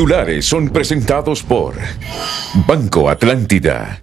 titulares son presentados por Banco Atlántida.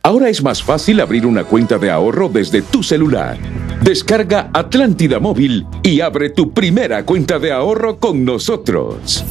Ahora es más fácil abrir una cuenta de ahorro desde tu celular. Descarga Atlántida Móvil y abre tu primera cuenta de ahorro con nosotros.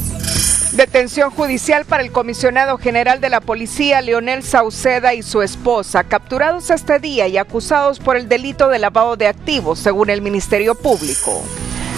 Detención judicial para el comisionado general de la policía, Leonel Sauceda, y su esposa, capturados este día y acusados por el delito de lavado de activos, según el Ministerio Público.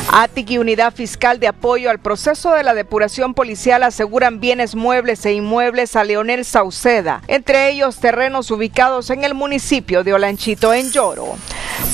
ATIC y Unidad Fiscal de Apoyo al Proceso de la Depuración Policial aseguran bienes muebles e inmuebles a Leonel Sauceda, entre ellos terrenos ubicados en el municipio de Olanchito, en Lloro.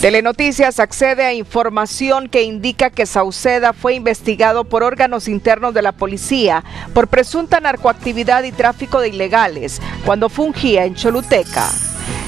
Telenoticias accede a información que indica que Sauceda fue investigado por órganos internos de la policía por presunta narcoactividad y tráfico de ilegales cuando fungía en Choluteca.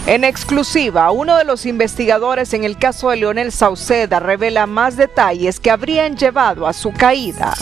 En exclusiva, uno de los investigadores en el caso de Leonel Sauceda revela más detalles que habrían llevado a su caída.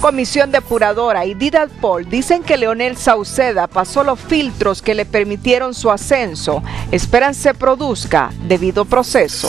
Comisión Depuradora y Didalpol dicen que Leonel Sauceda pasó los filtros que le permitieron su ascenso. Esperan se produzca debido proceso.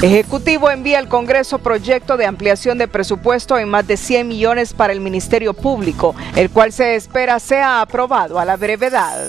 Ejecutivo envía al Congreso proyecto de ampliación de presupuesto en más de 100 millones para el Ministerio Público, el cual se espera sea aprobado a la brevedad.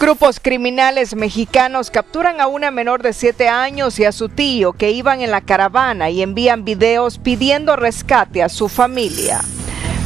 Grupos criminales mexicanos capturan a una menor de 7 años y a su tío que iban en la caravana y envían videos pidiendo rescate a su familia.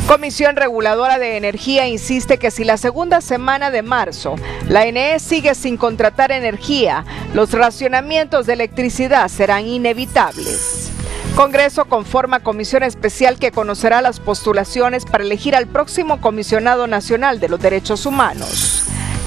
Comisión Reguladora de Energía insiste que si la segunda semana de marzo la ENE sigue sin contratar energía, los racionamientos de electricidad serán inevitables. Congreso conforma comisión especial que conocerá las postulaciones para elegir al próximo comisionado nacional de los derechos humanos.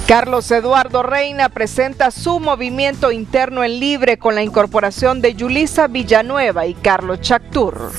Carlos Eduardo Reina presenta su movimiento interno en libre con la incorporación de Yulisa Villanueva y Carlos Chactur.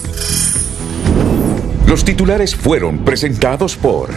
Los titulares fueron presentados por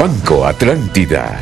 Banco Atlántida.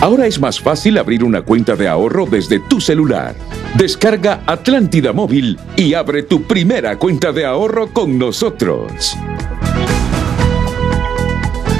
Ahora es más fácil abrir una cuenta de ahorro desde tu celular. Descarga Atlántida Móvil y abre tu primera cuenta de ahorro con nosotros.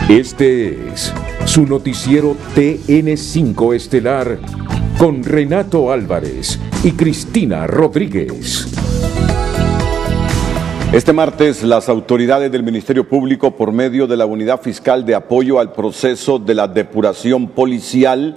Este es su noticiero TN5 Estelar con Renato Álvarez y Cristina Rodríguez. Este martes, las autoridades del Ministerio Público, por medio de la Unidad Fiscal de Apoyo al Proceso de la Depuración Policial,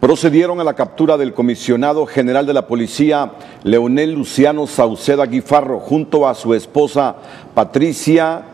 procedieron a la captura del comisionado general de la policía, Leonel Luciano Sauceda Guifarro, junto a su esposa Patricia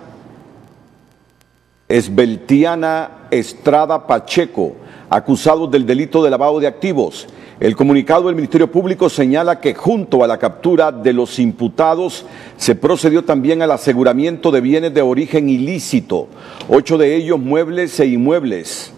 Esbeltiana Estrada Pacheco, acusados del delito de lavado de activos. El comunicado del Ministerio Público señala que junto a la captura de los imputados se procedió también al aseguramiento de bienes de origen ilícito, ocho de ellos muebles e inmuebles,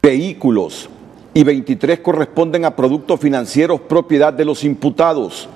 vehículos y 23 corresponden a productos financieros propiedad de los imputados.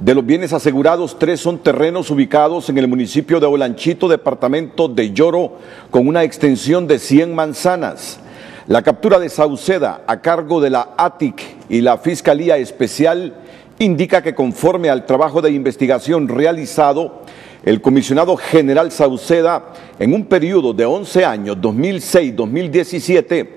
De los bienes asegurados, tres son terrenos ubicados en el municipio de Olanchito, departamento de Lloro, con una extensión de 100 manzanas. La captura de Sauceda a cargo de la ATIC y la Fiscalía Especial indica que conforme al trabajo de investigación realizado, el comisionado general Sauceda, en un periodo de 11 años, 2006-2017,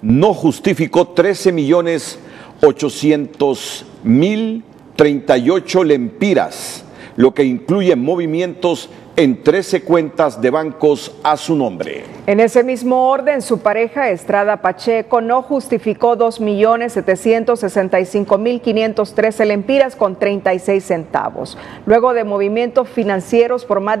no justificó 13 millones 800 mil 38 lempiras, lo que incluye movimientos en 13 cuentas de bancos a su nombre. En ese mismo orden, su pareja Estrada Pacheco no justificó 2.765.513 lempiras con 36 centavos, luego de movimientos financieros por más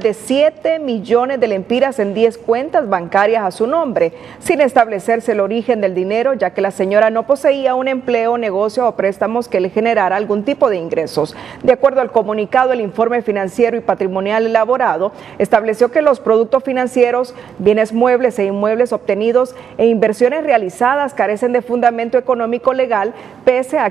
de 7 millones de lempiras en 10 cuentas bancarias a su nombre, sin establecerse el origen del dinero, ya que la señora no poseía un empleo, negocio o préstamos que le generara algún tipo de ingresos. De acuerdo al comunicado, el informe financiero y patrimonial elaborado estableció que los productos financieros, bienes muebles e inmuebles obtenidos e inversiones realizadas carecen de fundamento económico legal, pese a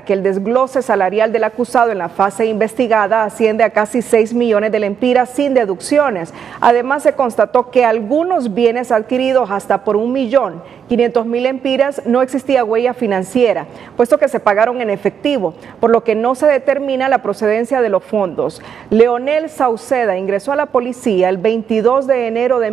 que el desglose salarial del acusado en la fase investigada asciende a casi 6 millones de lempiras sin deducciones. Además, se constató que algunos bienes adquiridos hasta por un millón 500 mil empiras no existía huella financiera, puesto que se pagaron en efectivo, por lo que no se determina la procedencia de los fondos. Leonel Sauceda ingresó a la policía policía el 22 de enero de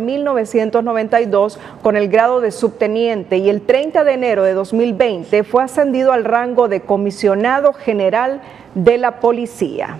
1992 con el grado de subteniente y el 30 de enero de 2020 fue ascendido al rango de comisionado general de la policía.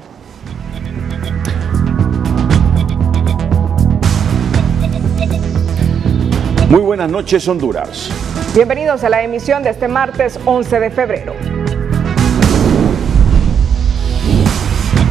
Muy buenas noches, Honduras. Bienvenidos a la emisión de este martes 11 de febrero.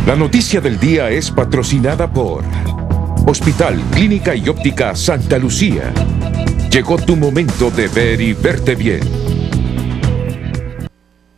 La noticia del día es patrocinada por Hospital Clínica y Óptica Santa Lucía. Llegó tu momento de ver y verte bien.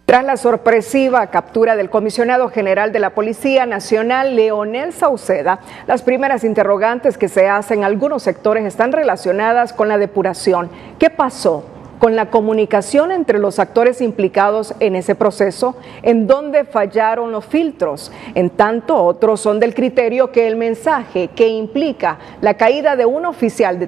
Tras la sorpresiva captura del comisionado general de la Policía Nacional, Leonel Sauceda, las primeras interrogantes que se hacen en algunos sectores están relacionadas con la depuración. ¿Qué pasó? Con la comunicación entre los actores implicados en ese proceso, en donde fallaron los filtros. En tanto, otros son del criterio que el mensaje que implica la caída de un oficial de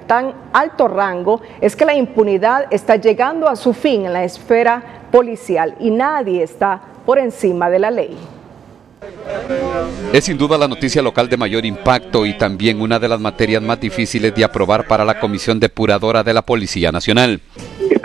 tan alto rango es que la impunidad está llegando a su fin en la esfera policial y nadie está por encima de la ley. Es sin duda la noticia local de mayor impacto y también una de las materias más difíciles de aprobar para la Comisión Depuradora de la Policía Nacional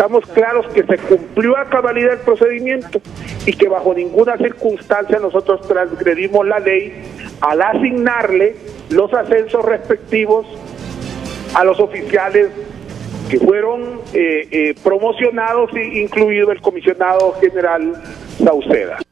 estamos claros que se cumplió a cabalidad el procedimiento y que bajo ninguna circunstancia nosotros transgredimos la ley al asignarle los ascensos respectivos a los oficiales que fueron eh, eh, promocionados, incluido el comisionado general Sauceda.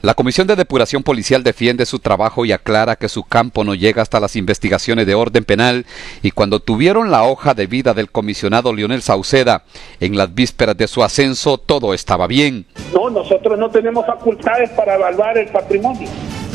La Comisión de Depuración Policial defiende su trabajo y aclara que su campo no llega hasta las investigaciones de orden penal y cuando tuvieron la hoja de vida del comisionado Lionel Sauceda en las vísperas de su ascenso todo estaba bien. No, nosotros no tenemos facultades para evaluar el patrimonio.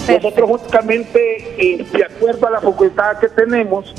Nosotros justamente, eh, de acuerdo a la facultad que tenemos,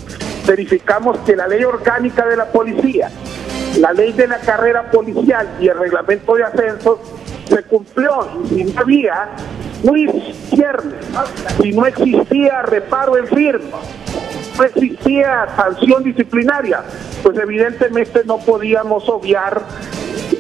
verificamos que la ley orgánica de la policía, la ley de la carrera policial y el reglamento de ascensos se cumplió y no había muy cierre, si no existía reparo en firma, no existía sanción disciplinaria, pues evidentemente no podíamos obviar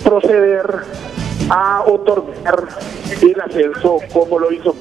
proceder a otorgar el ascenso como lo hizo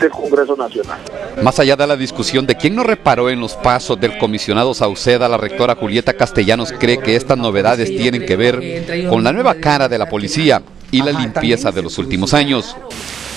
el Congreso Nacional. Más allá de la discusión de quién no reparó en los pasos del comisionado Sauceda, la rectora Julieta Castellanos cree que estas novedades tienen que ver con la nueva cara de la policía y la limpieza de los últimos años.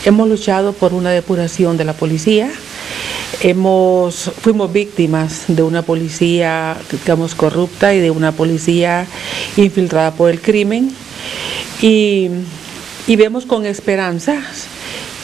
Hemos luchado por una depuración de la policía. Hemos, fuimos víctimas de una policía, digamos, corrupta y de una policía infiltrada por el crimen. Y, y vemos con esperanzas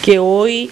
que hoy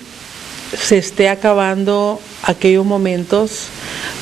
se esté acabando aquellos momentos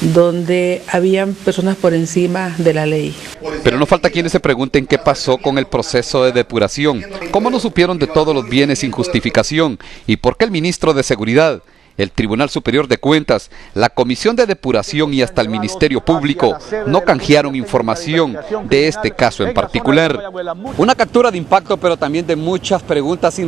donde habían personas por encima de la ley. Pero no falta quienes se pregunten qué pasó con el proceso de depuración, cómo no supieron de todos los bienes sin justificación y por qué el ministro de Seguridad el Tribunal Superior de Cuentas, la Comisión de Depuración y hasta el Ministerio Público no canjearon información de este caso en particular. Una captura de impacto, pero también de muchas preguntas sin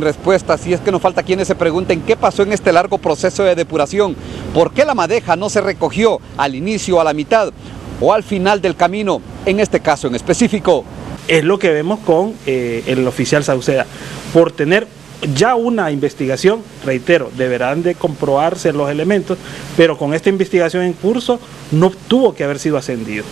respuestas. Y es que no falta quienes se pregunten qué pasó en este largo proceso de depuración, por qué la madeja no se recogió al inicio, a la mitad o al final del camino, en este caso en específico. Es lo que vemos con eh, el oficial Sauceda. Por tener ya una investigación, reitero, deberán de comprobarse los elementos, pero con esta investigación en curso no tuvo que haber sido ascendido.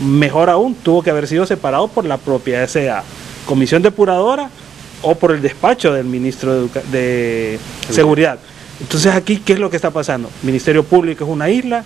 Mejor aún, tuvo que haber sido separado por la propia SA, comisión depuradora o por el despacho del ministro de, de Seguridad. Entonces aquí, ¿qué es lo que está pasando? Ministerio Público es una isla,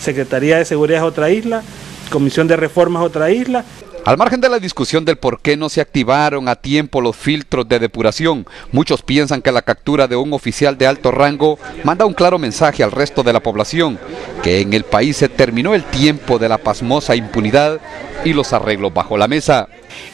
Secretaría de Seguridad es otra isla, Comisión de Reforma es otra isla. Al margen de la discusión del por qué no se activaron a tiempo los filtros de depuración, muchos piensan que la captura de un oficial de alto rango manda un claro mensaje al resto de la población, que en el país se terminó el tiempo de la pasmosa impunidad y los arreglos bajo la mesa.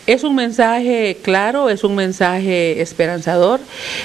Es un mensaje claro, es un mensaje esperanzador,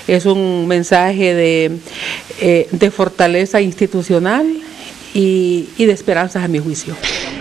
es un mensaje de, eh, de fortaleza institucional y, y de esperanzas a mi juicio.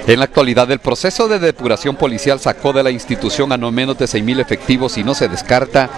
En la actualidad, el proceso de depuración policial sacó de la institución a no menos de 6.000 efectivos y no se descarta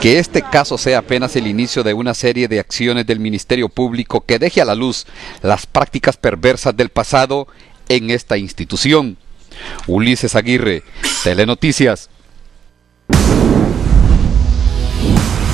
que este caso sea apenas el inicio de una serie de acciones del Ministerio Público que deje a la luz las prácticas perversas del pasado en esta institución. Ulises Aguirre, Telenoticias.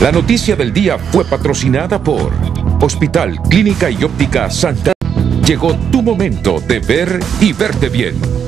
La noticia del día fue patrocinada por Hospital Clínica y Óptica Santa Llegó tu momento de ver y verte bien.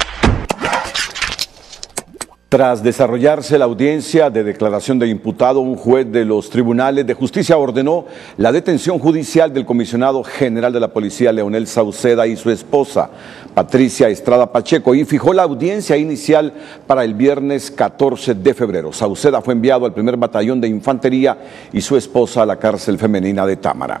Tras desarrollarse la audiencia de declaración de imputado, un juez de los tribunales de justicia ordenó la detención judicial del comisionado general de la policía, Leonel Sauceda, y su esposa, Patricia Estrada Pacheco, y fijó la audiencia inicial para el viernes 14 de febrero. Sauceda fue enviado al primer batallón de infantería y su esposa a la cárcel femenina de Támara.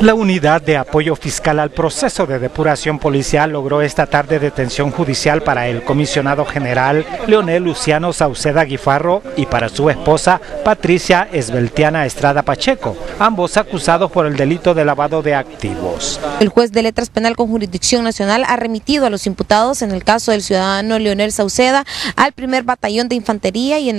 La unidad de apoyo fiscal al proceso de depuración policial logró esta tarde detención judicial para el comisionado general Leonel Luciano Sauceda Guifarro y para su esposa Patricia Esbeltiana Estrada Pacheco, ambos acusados por el delito de lavado de activos. El juez de letras penal con jurisdicción nacional ha remitido a los imputados en el caso del ciudadano Leonel Sauceda al primer batallón de infantería y en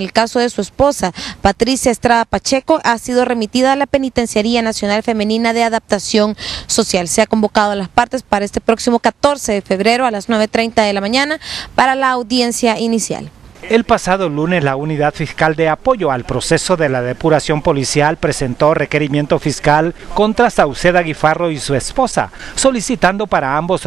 el caso de su esposa Patricia Estrada Pacheco ha sido remitida a la penitenciaría nacional femenina de adaptación social. Se ha convocado a las partes para este próximo 14 de febrero a las 9.30 de la mañana para la audiencia inicial. El pasado lunes la Unidad Fiscal de Apoyo al Proceso de la Depuración Policial presentó requerimiento fiscal contra Sauceda Guifarro y su esposa, solicitando para ambos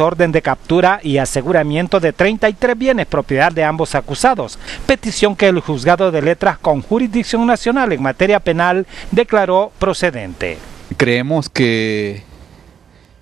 orden de captura y aseguramiento de 33 bienes propiedad de ambos acusados, petición que el Juzgado de Letras con jurisdicción nacional en materia penal declaró procedente creemos que,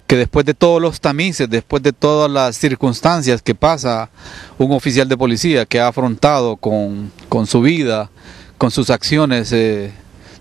que después de todos los tamices, después de todas las circunstancias que pasa un oficial de policía que ha afrontado con, su vida, con sus acciones, eh,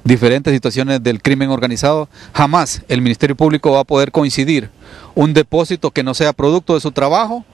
diferentes situaciones del crimen organizado, jamás el Ministerio Público va a poder coincidir un depósito que no sea producto de su trabajo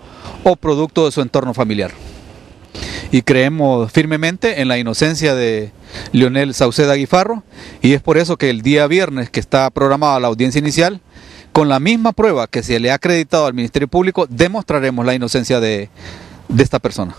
o producto de su entorno familiar y creemos firmemente en la inocencia de Leonel Sauceda Guifarro y es por eso que el día viernes que está programada la audiencia inicial, con la misma prueba que se le ha acreditado al Ministerio Público, demostraremos la inocencia de, de esta persona.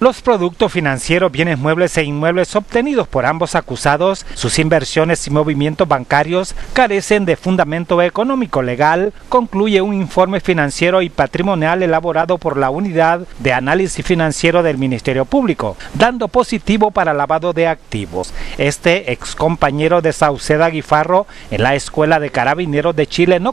Los productos financieros, bienes muebles e inmuebles obtenidos por ambos acusados, sus inversiones y movimientos bancarios carecen de fundamento económico legal, concluye un informe financiero y patrimonial elaborado por la Unidad de Análisis Financiero del Ministerio Público, dando positivo para lavado de activos. Este ex compañero de Sauceda Guifarro en la Escuela de Carabineros de Chile no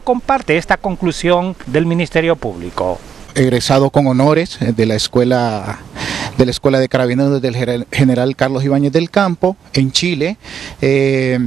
comparte esta conclusión del Ministerio Público egresado con honores eh, de la escuela de la escuela de carabineros del general Carlos Ibáñez del Campo en Chile. Eh,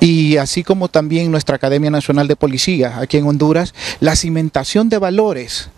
y así como también nuestra Academia Nacional de Policía aquí en Honduras, la cimentación de valores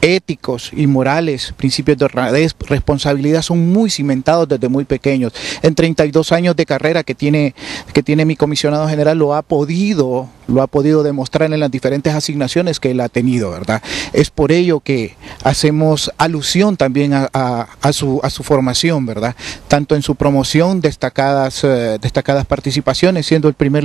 éticos y morales, principios de responsabilidad son muy cimentados desde muy pequeños. En 32 años de carrera que tiene, que tiene mi comisionado general lo ha podido, lo ha podido demostrar en las diferentes asignaciones que él ha tenido, ¿verdad? Es por ello que hacemos alusión también a, su, a su formación, ¿verdad? Tanto en su promoción, destacadas, eh, destacadas participaciones, siendo el primer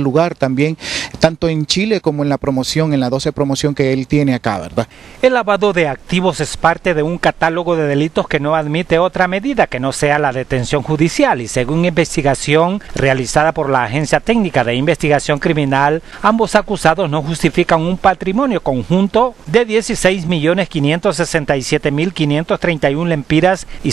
lugar también, tanto en Chile como en la promoción, en la 12 promoción que él tiene acá, ¿verdad? El de activos es parte de un catálogo de delitos que no admite otra medida que no sea la detención judicial y según investigación realizada por la Agencia Técnica de Investigación Criminal, ambos acusados no justifican un patrimonio conjunto de 16.567.531 lempiras y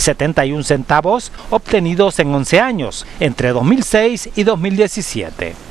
71 centavos obtenidos en 11 años, entre 2006 y 2017.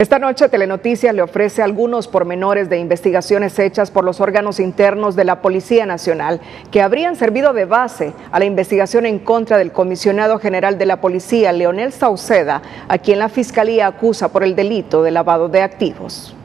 Esta noche Telenoticias le ofrece algunos pormenores de investigaciones hechas por los órganos internos de la Policía Nacional que habrían servido de base a la investigación en contra del comisionado general de la Policía, Leonel Sauceda, a quien la Fiscalía acusa por el delito de lavado de activos.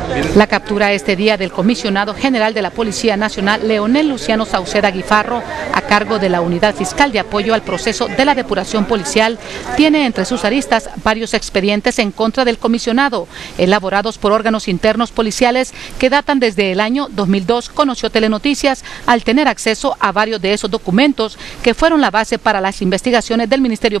La captura este día del comisionado general de la Policía Nacional, Leonel Luciano Sauceda Guifarro, a cargo de la Unidad Fiscal de Apoyo al Proceso de la Depuración Policial, tiene entre sus aristas varios expedientes en contra del comisionado, elaborados por órganos internos policiales que datan desde el año 2002, conoció Telenoticias, al tener acceso a varios de esos documentos que fueron la base para las investigaciones del Ministerio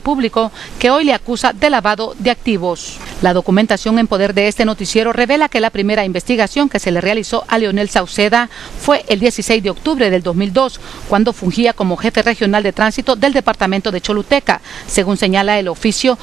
Público, que hoy le acusa de lavado de activos. La documentación en poder de este noticiero revela que la primera investigación que se le realizó a Leonel Sauceda fue el 16 de octubre del 2002, cuando fungía como jefe regional de tránsito del departamento de Choluteca, según señala el oficio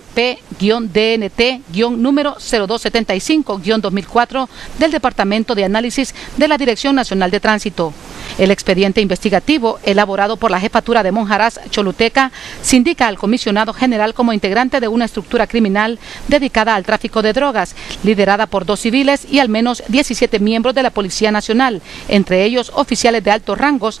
DGP-DNT-número 0275-2004 del Departamento de Análisis de la Dirección Nacional de Tránsito. El expediente investigativo, elaborado por la jefatura de Monjaraz Choluteca, se indica al comisionado general como integrante de una estructura criminal dedicada al tráfico de drogas, liderada por dos civiles y al menos 17 miembros de la Policía Nacional, entre ellos oficiales de altos rangos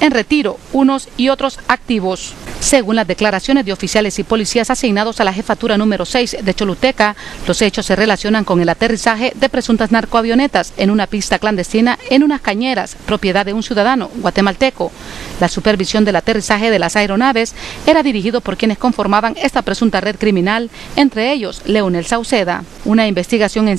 en retiro, unos y otros activos. Según las declaraciones de oficiales y policías asignados a la jefatura número 6 de Choluteca, los hechos se relacionan con el aterrizaje de presuntas narcoavionetas en una pista clandestina en unas cañeras, propiedad de un ciudadano guatemalteco. La supervisión del aterrizaje de las aeronaves era dirigido por quienes conformaban esta presunta red criminal, entre ellos Leonel Sauceda. Una investigación en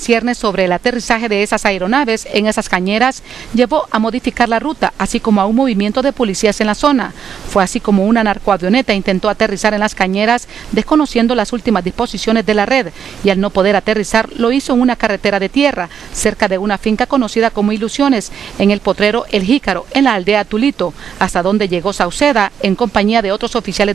ciernes sobre el aterrizaje de esas aeronaves en esas cañeras llevó a modificar la ruta, así como a un movimiento de policías en la zona. Fue así como una narcoavioneta intentó aterrizar en las cañeras desconociendo las últimas disposiciones de la red y al no poder aterrizar lo hizo en una carretera de tierra cerca de una finca conocida como Ilusiones en el potrero El Jícaro en la aldea Tulito, hasta donde llegó Sauceda en compañía de otros oficiales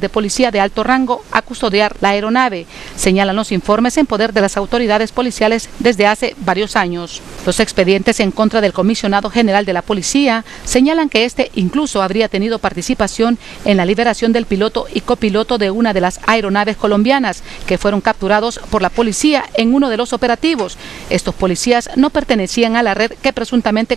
de policía de alto rango a custodiar la aeronave, señalan los informes en poder de las autoridades policiales desde hace varios años. Los expedientes en contra del comisionado general de la policía señalan que este incluso habría tenido participación en la liberación del piloto y copiloto de una de las aeronaves colombianas que fueron capturados por la policía en uno de los operativos. Estos policías no pertenecían a la red que presuntamente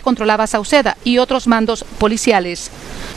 controlaba Sauceda y otros mandos policiales.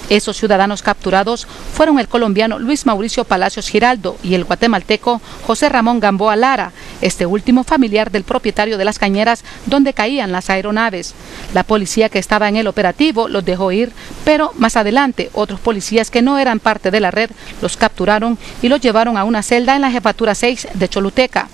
Esos ciudadanos capturados fueron el colombiano Luis Mauricio Palacios Giraldo y el guatemalteco José Ramón Gamboa Lara, este último familiar del propietario de las cañeras donde caían las aeronaves. La policía que estaba en el operativo los dejó ir, pero más adelante otros policías que no eran parte de la red los capturaron y los llevaron a una celda en la jefatura 6 de Choluteca.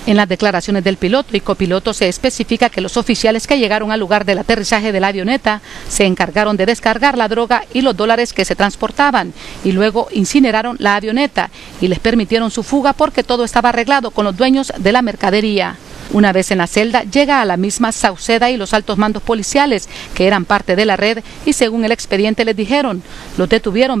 En las declaraciones del piloto y copiloto se especifica que los oficiales que llegaron al lugar del aterrizaje de la avioneta se encargaron de descargar la droga y los dólares que se transportaban y luego incineraron la avioneta y les permitieron su fuga porque todo estaba arreglado con los dueños de la mercadería. Una vez en la celda, llega a la misma Sauceda y los altos mandos policiales, que eran parte de la red, y según el expediente les dijeron, los detuvieron,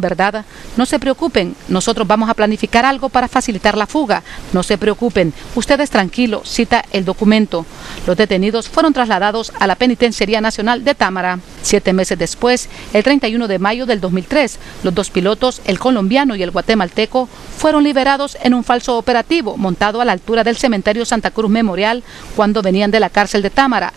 ¿verdad? No se preocupen, nosotros vamos a planificar algo para facilitar la fuga. No se preocupen, ustedes tranquilos, cita el documento. Los detenidos fueron trasladados a la Penitenciaría Nacional de Támara. Siete meses después, el 31 de mayo del 2003, los dos pilotos, el colombiano y el guatemalteco, fueron liberados en un falso operativo montado a la altura del cementerio Santa Cruz Memorial cuando venían de la cárcel de Támara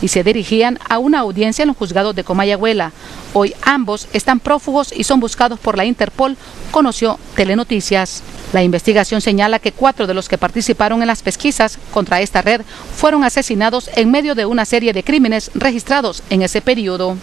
y se dirigían a una audiencia en los juzgados de Comayagüela. Hoy ambos están prófugos y son buscados por la Interpol, conoció Telenoticias. La investigación señala que cuatro de los que participaron en las pesquisas contra esta red fueron asesinados en medio de una serie de crímenes registrados en ese periodo.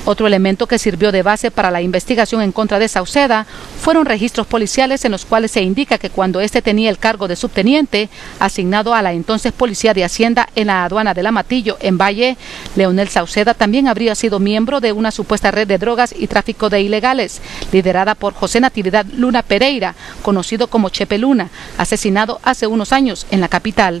Otro elemento que sirvió de base para la investigación en contra de Sauceda fueron registros policiales en los cuales se indica que cuando éste tenía el cargo de subteniente, asignado a la entonces Policía de Hacienda en la aduana de Lamatillo, en Valle, Leonel Sauceda también habría sido miembro de una supuesta red de drogas y tráfico de ilegales, liderada por José Natividad Luna Pereira, conocido como Chepe Luna, asesinado hace unos años en la capital.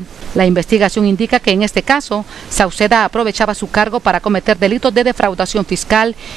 La investigación indica que en este caso, Sauceda aprovechaba su cargo para cometer delitos de defraudación fiscal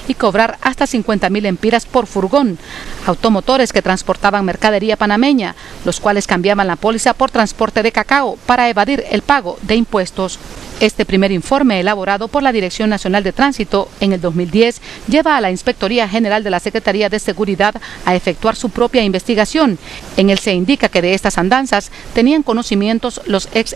y cobrar hasta 50 mil empiras por furgón. Automotores que transportaban mercadería panameña, los cuales cambiaban la póliza por transporte de cacao para evadir el pago de impuestos. Este primer informe, elaborado por la Dirección Nacional de Tránsito en el 2010, lleva a la Inspectoría General de la Secretaría de Seguridad a efectuar su propia investigación. En él se indica que de estas andanzas tenían conocimientos los ex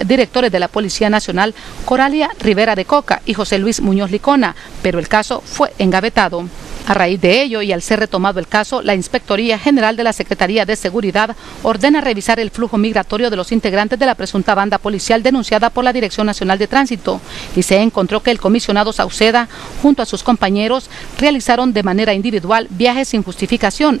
directores de la Policía Nacional, Coralia Rivera de Coca y José Luis Muñoz Licona, pero el caso fue engavetado. A raíz de ello y al ser retomado el caso, la Inspectoría General de la Secretaría de Seguridad ordena revisar el flujo migratorio de los integrantes de la presunta banda policial denunciada por la Dirección Nacional de Tránsito y se encontró que el comisionado Sauceda, junto a sus compañeros, realizaron de manera individual viajes sin justificación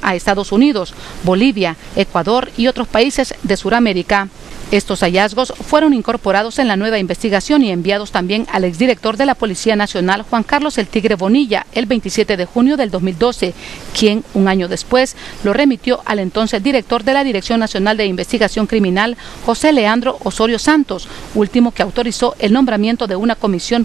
a Estados Unidos, Bolivia, Ecuador y otros países de Sudamérica. Estos hallazgos fueron incorporados en la nueva investigación y enviados también al exdirector de la Policía Nacional, Juan Carlos El Tigre Bonilla, el 27 de junio del 2012, quien un año después lo remitió al entonces director de la Dirección Nacional de Investigación Criminal, José Leandro Osorio Santos, último que autorizó el nombramiento de una comisión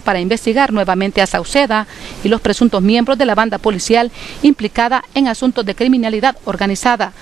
para investigar nuevamente a Sauceda y los presuntos miembros de la banda policial implicada en asuntos de criminalidad organizada.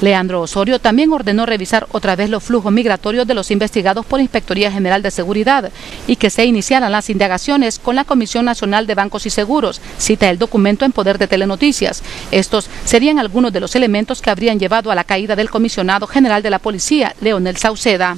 Leandro Osorio también ordenó revisar otra vez los flujos migratorios de los investigados por Inspectoría General de Seguridad y que se iniciaran las indagaciones con la Comisión Nacional de Bancos y Seguros, cita el documento en poder de Telenoticias. Estos serían algunos de los elementos que habrían llevado a la caída del comisionado general de la policía, Leonel Sauceda.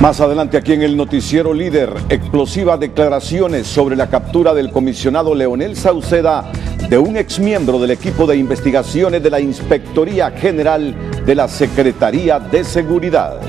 Más adelante aquí en el noticiero líder, explosivas declaraciones sobre la captura del comisionado Leonel Sauceda de un exmiembro del equipo de investigaciones de la Inspectoría General de la Secretaría de Seguridad.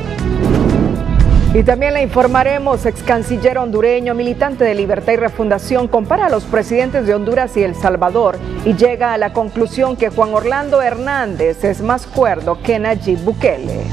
Y también le informaremos, ex canciller hondureño, militante de Libertad y Refundación, compara a los presidentes de Honduras y El Salvador y llega a la conclusión que Juan Orlando Hernández es más cuerdo que Nayib Bukele.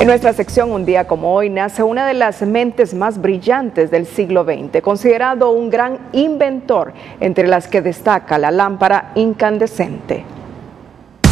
En nuestra sección Un día como hoy nace una de las mentes más brillantes del siglo XX, considerado un gran inventor, entre las que destaca la lámpara incandescente.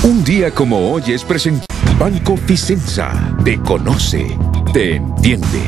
Un día como hoy es presente Banco Ficenza. Te conoce, te entiende.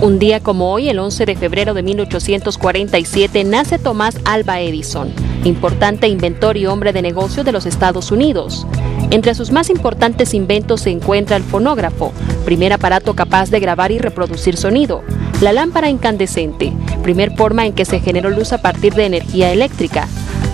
Un día como hoy, el 11 de febrero de 1847, nace Tomás Alba Edison, importante inventor y hombre de negocio de los Estados Unidos. Entre sus más importantes inventos se encuentra el fonógrafo, primer aparato capaz de grabar y reproducir sonido, la lámpara incandescente, primer forma en que se generó luz a partir de energía eléctrica.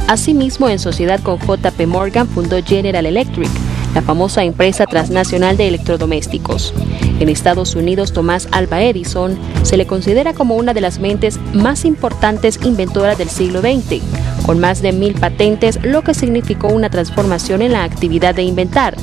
Asimismo, en sociedad con JP Morgan fundó General Electric, la famosa empresa transnacional de electrodomésticos. En Estados Unidos, Tomás Alba Edison se le considera como una de las mentes más importantes inventoras del siglo XX, con más de mil patentes, lo que significó una transformación en la actividad de inventar,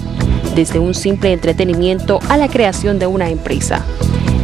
desde un simple entretenimiento a la creación de una empresa.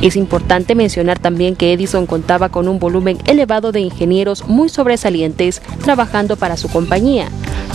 Es importante mencionar también que Edison contaba con un volumen elevado de ingenieros muy sobresalientes trabajando para su compañía,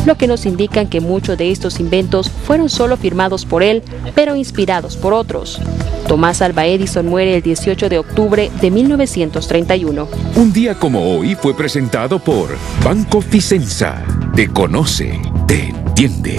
lo que nos indica que muchos de estos inventos fueron solo firmados por él, pero inspirados por otros. Tomás Alba Edison muere el 18 de octubre de 1931. Un día como hoy fue presentado por Banco Ficenza. Te conoce, te entiende.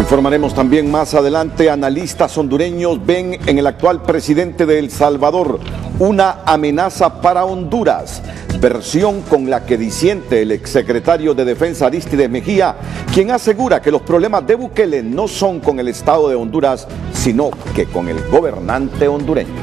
Informaremos también más adelante, analistas hondureños ven en el actual presidente de El Salvador una amenaza para Honduras, versión con la que disiente el exsecretario de Defensa Aristides Mejía, quien asegura que los problemas de Bukele no son con el Estado de Honduras, sino que con el gobernante hondureño.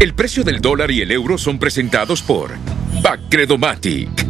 El precio del dólar y el euro son presentados por Bacredomatic.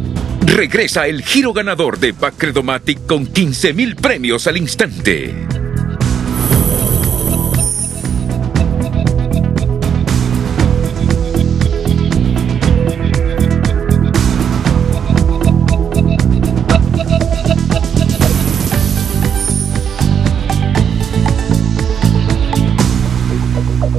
Regresa el giro ganador de Bacredomatic con 15 mil premios al instante.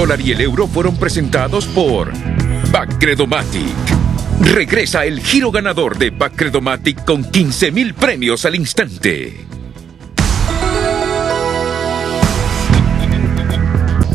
Dólar y el euro fueron presentados por Bacredomatic. Regresa el giro ganador de Bacredomatic con 15 mil premios al instante.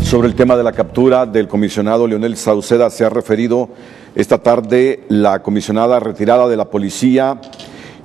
Sobre el tema de la captura del comisionado Leonel Sauceda se ha referido esta tarde la comisionada retirada de la policía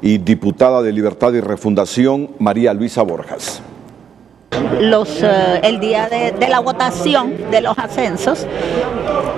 y diputada de Libertad y Refundación, María Luisa Borjas eh, el día de, la votación de los ascensos,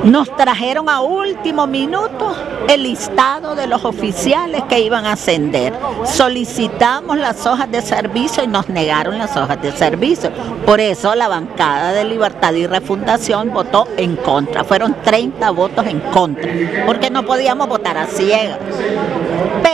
nos trajeron a último minuto el listado de los oficiales que iban a ascender. Solicitamos las hojas de servicio y nos negaron las hojas de servicio. Por eso la bancada de Libertad y Refundación votó en contra. Fueron 30 votos en contra, porque no podíamos votar a ciegas.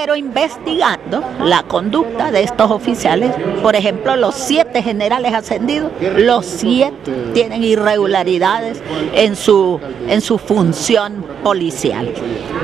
Pero investigando la conducta de estos oficiales. Por ejemplo, los siete generales ascendidos, los siete tienen irregularidades en su, en su función policial.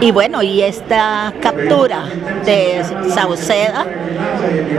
Y bueno, y esta captura de Sauceda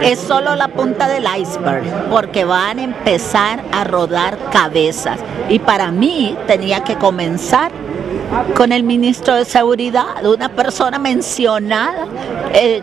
es solo la punta del iceberg, porque van a empezar a rodar cabezas. Y para mí tenía que comenzar con el ministro de Seguridad, una persona mencionada eh,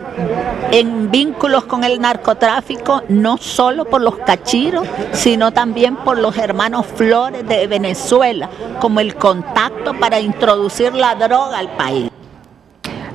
en vínculos con el narcotráfico, no solo por los cachiros, sino también por los hermanos Flores de Venezuela, como el contacto para introducir la droga al país.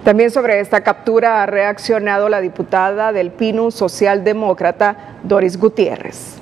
También sobre esta captura ha reaccionado la diputada del PINU socialdemócrata Doris Gutiérrez.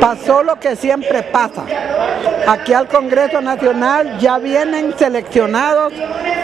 Pasó lo que siempre pasa. Aquí al Congreso Nacional ya vienen seleccionados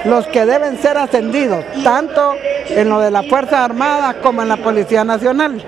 los que deben ser ascendidos, tanto en lo de las Fuerzas Armadas como en la Policía Nacional.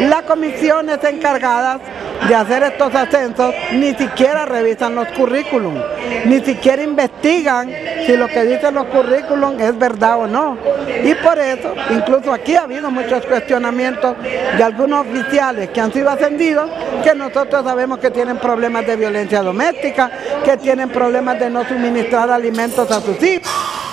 Las comisiones encargadas de hacer estos ascensos ni siquiera revisan los currículums, ni siquiera investigan si lo que dicen los currículums es verdad o no. Y por eso, incluso aquí ha habido muchos cuestionamientos de algunos oficiales que han sido ascendidos, que nosotros sabemos que tienen problemas de violencia doméstica, que tienen problemas de no suministrar alimentos a sus hijos.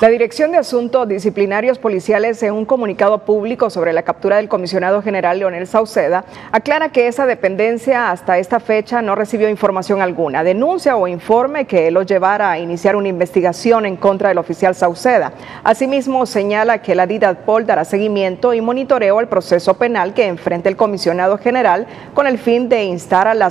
La Dirección de Asuntos Disciplinarios Policiales, en un comunicado público sobre la captura del comisionado general Leonel Sauceda, aclara que esa dependencia hasta esta fecha no recibió información alguna, denuncia o informe que lo llevara a iniciar una investigación en contra del oficial Sauceda. Asimismo, señala que la DIDADPOL dará seguimiento y monitoreo al proceso penal que enfrenta el comisionado general con el fin de instar a la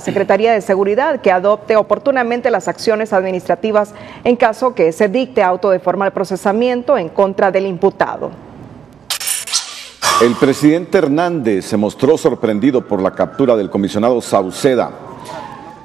Secretaría de Seguridad que adopte oportunamente las acciones administrativas en caso que se dicte auto de forma de proceso en contra del imputado. El presidente Hernández se mostró sorprendido por la captura del comisionado Sauceda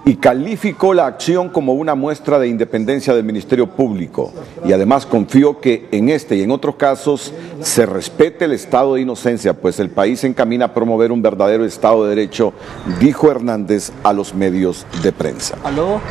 y calificó la acción como una muestra de independencia del Ministerio Público y además confió que en este y en otros casos se respete el estado de inocencia, pues el país se encamina a promover un verdadero estado de derecho, dijo Hernández a los medios de prensa. ¿Aló?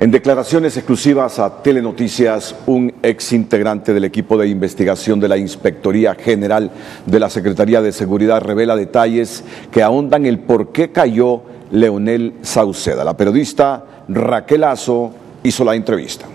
En declaraciones exclusivas a Telenoticias, un ex integrante del equipo de investigación de la Inspectoría General de la Secretaría de Seguridad revela detalles que ahondan el por qué cayó Leonel Sauceda. La periodista Raquel Azo hizo la entrevista.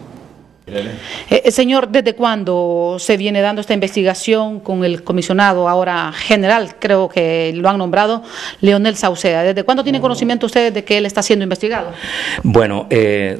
Eh, señor, ¿desde cuándo se viene dando esta investigación con el comisionado, ahora general, creo que lo han nombrado, Leonel Sauceda? ¿Desde cuándo tienen conocimiento ustedes de que él está siendo investigado? Bueno, eh,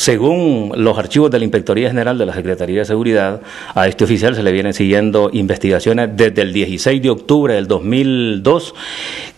según los archivos de la Inspectoría General de la Secretaría de Seguridad, a este oficial se le vienen siguiendo investigaciones desde el 16 de octubre del 2002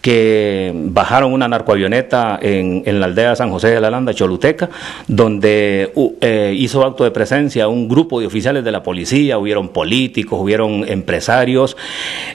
que bajaron una narcoavioneta en, en la aldea San José de la Landa, Choluteca, donde eh, hizo acto de presencia un grupo de oficiales de la policía, hubieron políticos, hubieron empresarios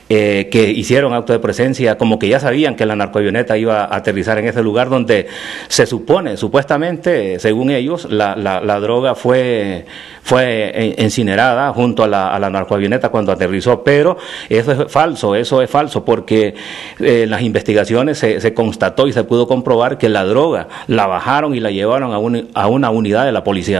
eh, que hicieron acto de presencia, como que ya sabían que la narcoavioneta iba a aterrizar en ese lugar donde se supone, supuestamente, según ellos, la, la, la droga fue fue incinerada junto a la, a la narcoavioneta cuando aterrizó, pero eso es falso, eso es falso, porque eh, en las investigaciones se, se, constató y se pudo comprobar que la droga la bajaron y la llevaron a, un, a una unidad de la Policía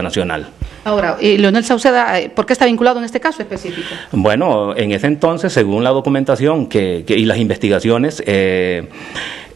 Nacional. Ahora, ¿y Leonel Sauceda, eh, por qué está vinculado en este caso específico? Bueno, en ese entonces, según la documentación que, que y las investigaciones, eh,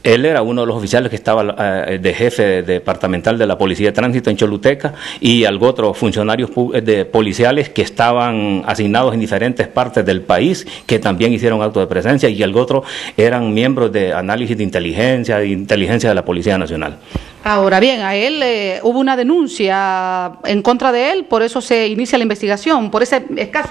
él era uno de los oficiales que estaba eh, de jefe departamental de la Policía de Tránsito en Choluteca y algo otros funcionarios de policiales que estaban asignados en diferentes partes del país que también hicieron acto de presencia y algo otro eran miembros de análisis de inteligencia, de inteligencia de la Policía Nacional. Ahora bien, a él eh, hubo una denuncia en contra de él, por eso se inicia la investigación, por ese caso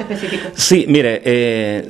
específico. Sí, mire, eh,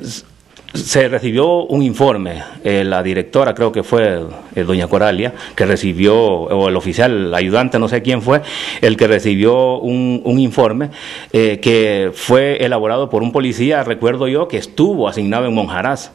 se recibió un informe, eh, la directora creo que fue eh, doña Coralia, que recibió, o el oficial, el ayudante, no sé quién fue, el que recibió un, un informe eh, que fue elaborado por un policía, recuerdo yo, que estuvo asignado en Monjaraz.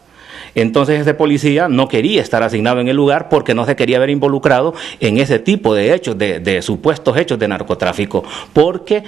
Entonces ese policía no quería estar asignado en el lugar porque no se quería ver involucrado en ese tipo de hechos, de, de supuestos hechos de narcotráfico, porque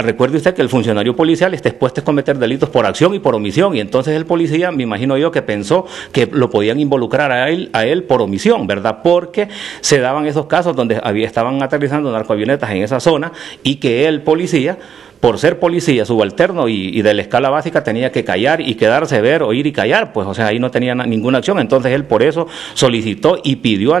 recuerde usted que el funcionario policial está expuesto a cometer delitos por acción y por omisión, y entonces el policía, me imagino yo, que pensó que lo podían involucrar a él, a él por omisión, ¿verdad? Porque se daban esos casos donde había, estaban aterrizando narcoavionetas en esa zona y que el policía por ser policía subalterno y, y, de la escala básica tenía que callar y quedarse ver, oír y callar, pues o sea, ahí no tenía ninguna acción, entonces él por eso solicitó y pidió a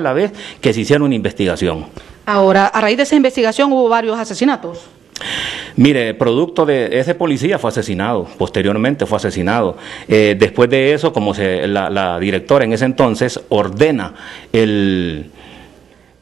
la vez que se hiciera una investigación. Ahora, a raíz de esa investigación hubo varios asesinatos. Mire, producto de ese policía fue asesinado, posteriormente fue asesinado. Eh, después de eso, como se, la, la directora en ese entonces ordena el,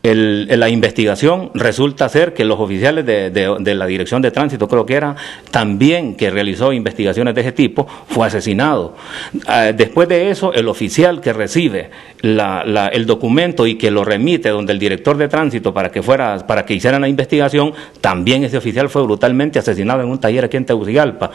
el, la investigación resulta ser que los oficiales de, la Dirección de Tránsito, creo que era, también que realizó investigaciones de ese tipo, fue asesinado. Uh, después de eso, el oficial que recibe la, la, el documento y que lo remite donde el director de tránsito para que fuera, para que hicieran la investigación, también ese oficial fue brutalmente asesinado en un taller aquí en Tegucigalpa.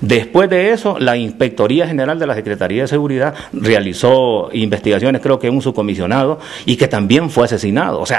Después de eso, la Inspectoría General de la Secretaría de Seguridad realizó investigaciones, creo que un subcomisionado, y que también fue asesinado. O sea,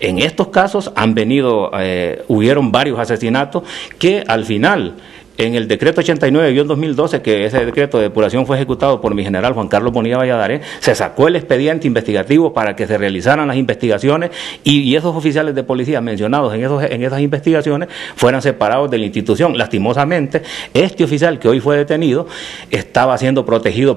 en estos casos han venido, eh, hubieron varios asesinatos que al final en el decreto 89-2012, que ese decreto de depuración fue ejecutado por mi general Juan Carlos Bonilla Valladares, se sacó el expediente investigativo para que se realizaran las investigaciones y, y esos oficiales de policía mencionados en, esos, en esas investigaciones fueran separados de la institución. Lastimosamente, este oficial que hoy fue detenido estaba siendo protegido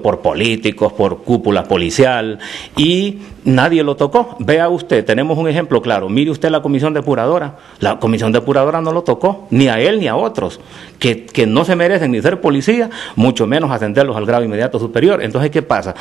por políticos, por cúpula policial y nadie lo tocó. Vea usted, tenemos un ejemplo claro. Mire usted la comisión depuradora. La comisión depuradora no lo tocó, ni a él ni a otros, que, que no se merecen ni ser policía, mucho menos ascenderlos al grado inmediato superior. Entonces, ¿qué pasa?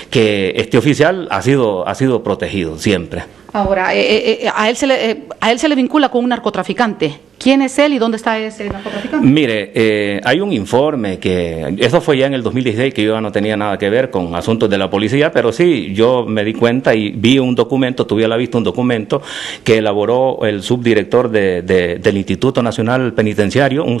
Que este oficial ha sido, ha sido protegido siempre. Ahora, eh, eh, a, él se le, eh, a él se le vincula con un narcotraficante. ¿Quién es él y dónde está ese narcotraficante? Mire, eh, hay un informe que, eso fue ya en el 2016, que yo no tenía nada que ver con asuntos de la policía, pero sí, yo me di cuenta y vi un documento, tuve a la vista un documento que elaboró el subdirector de, de, del Instituto Nacional Penitenciario, un,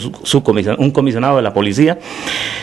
subcomision, un comisionado de la policía,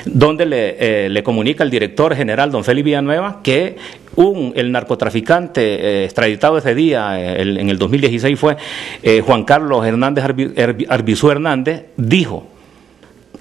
donde le, eh, le comunica al director general, don Félix Villanueva, que un, el narcotraficante eh, extraditado ese día, eh, el, en el 2016 fue eh, Juan Carlos Hernández Arbi, Arbizú Hernández, dijo,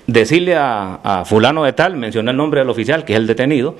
decirle a, a, fulano de tal, mencioné el nombre del oficial, que es el detenido,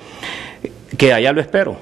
que allá lo espero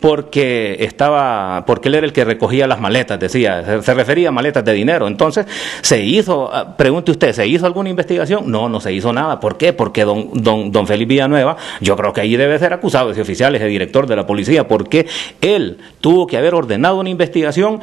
porque estaba, porque él era el que recogía las maletas, decía, se, refería a maletas de dinero. Entonces, se hizo, pregunte usted, ¿se hizo alguna investigación? No, no se hizo nada. ¿Por qué? Porque don, don, don Felipe Villanueva, yo creo que ahí debe ser acusado ese oficial, ese director de la policía, porque él tuvo que haber ordenado una investigación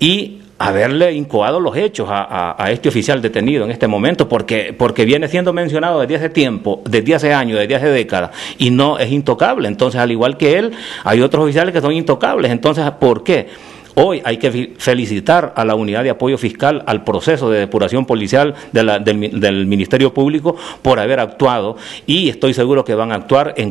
y haberle incoado los hechos a, este oficial detenido en este momento, porque, porque viene siendo mencionado desde hace tiempo, desde hace años, desde hace décadas, y no es intocable. Entonces, al igual que él, hay otros oficiales que son intocables. Entonces, ¿por qué? Hoy hay que felicitar a la unidad de apoyo fiscal al proceso de depuración policial de la, del, del, Ministerio Público por haber actuado y estoy seguro que van a actuar en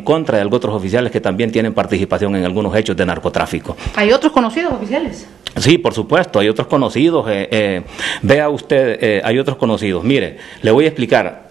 contra de otros oficiales que también tienen participación en algunos hechos de narcotráfico. ¿Hay otros conocidos oficiales? Sí, por supuesto, hay otros conocidos. Eh, eh, vea usted, eh, hay otros conocidos. Mire, le voy a explicar.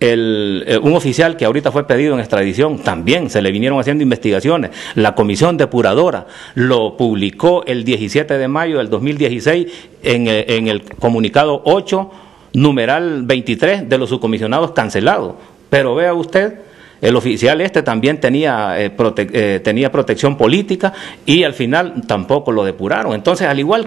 Eh, un oficial que ahorita fue pedido en extradición, también se le vinieron haciendo investigaciones. La comisión depuradora lo publicó el 17 de mayo del 2016 en, eh, en el comunicado 8, numeral 23 de los subcomisionados cancelados. Pero vea usted, el oficial este también tenía, eh, prote eh, tenía protección política y al final tampoco lo depuraron. Entonces, al igual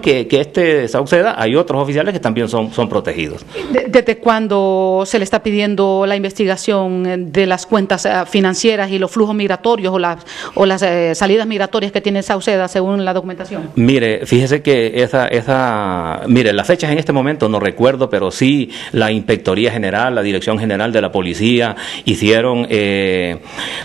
que, que este Sauceda, hay otros oficiales que también son, son protegidos. ¿Desde cuándo se le está pidiendo la investigación de las cuentas eh, financieras y los flujos migratorios o las, o las eh, salidas migratorias que tiene Sauceda según la documentación? Mire, fíjese que esa, esa, mire, las fechas en este momento no recuerdo, pero sí la Inspectoría General, la Dirección General de la Policía hicieron... Eh,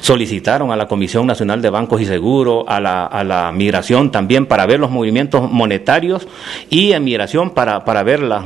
solicitaron a la Comisión Nacional de Bancos y Seguros, a la, a la migración también para ver los movimientos monetarios y en migración para, para ver la,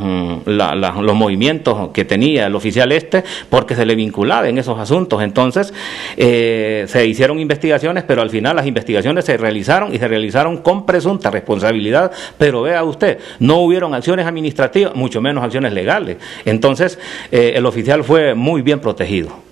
los movimientos que tenía el oficial este, porque se le vinculaba en esos asuntos. Entonces, eh, se hicieron investigaciones, pero al final las investigaciones se realizaron y se realizaron con presunta responsabilidad, pero vea usted, no hubieron acciones administrativas, mucho menos acciones legales. Entonces, eh, el oficial fue muy bien protegido.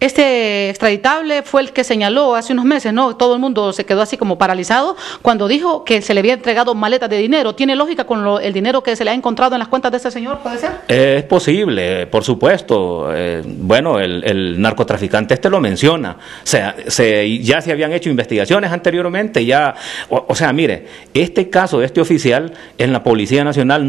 Este extraditable fue el que señaló hace unos meses, ¿no? Todo el mundo se quedó así como paralizado cuando dijo que se le había entregado maletas de dinero. ¿Tiene lógica con el dinero que se le ha encontrado en las cuentas de ese señor? ¿Puede ser? es posible, por supuesto. Eh, bueno, el, narcotraficante este lo menciona. O sea, se, ya se habían hecho investigaciones anteriormente, ya. O, o sea, mire, este caso de este oficial en la Policía Nacional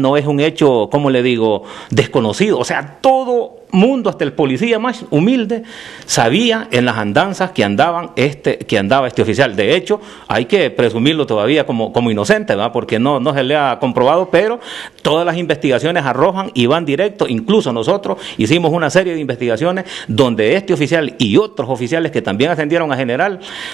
no es un hecho, como le digo, desconocido. O sea, todo mundo, hasta el policía más humilde, sabía en las andanzas que, andaban este, que andaba este oficial. De hecho, hay que presumirlo todavía como, como inocente, ¿verdad? porque no, no se le ha comprobado, pero todas las investigaciones arrojan y van directo. Incluso nosotros hicimos una serie de investigaciones donde este oficial y otros oficiales que también ascendieron a general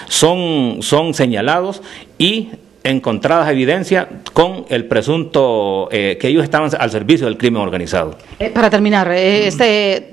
son, son señalados y encontradas evidencias con el presunto eh, que ellos estaban al servicio del crimen organizado. Eh, para terminar, eh, este,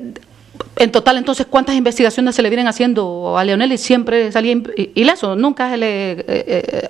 en total entonces, ¿cuántas investigaciones se le vienen haciendo a Leonel y siempre salía ileso? ¿Nunca se le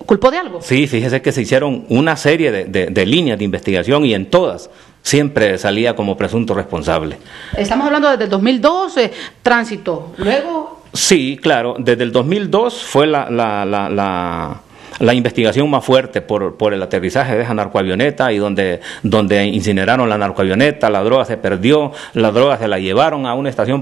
culpó de algo? Sí, fíjese que se hicieron una serie de, de líneas de investigación y en todas siempre salía como presunto responsable. Estamos hablando desde el 2002, tránsito, luego... Sí, claro, desde el 2002 fue la, la, la, la la investigación más fuerte por, por el aterrizaje de esa narcoavioneta y donde, donde incineraron la narcoavioneta, la droga se perdió, la droga se la llevaron a una estación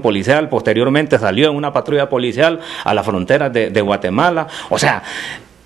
policial, posteriormente salió en una patrulla policial a la frontera de, de Guatemala. O sea,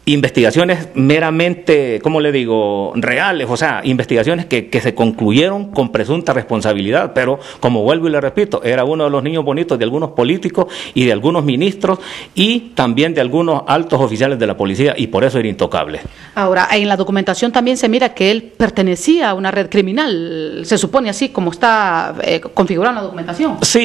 investigaciones meramente, ¿cómo le digo?, reales, o sea, investigaciones que, que, se concluyeron con presunta responsabilidad, pero como vuelvo y le repito, era uno de los niños bonitos de algunos políticos y de algunos ministros y también de algunos altos oficiales de la policía y por eso era intocable. Ahora, en la documentación también se mira que él pertenecía a una red criminal, se supone así como está eh, configurada la documentación. Sí,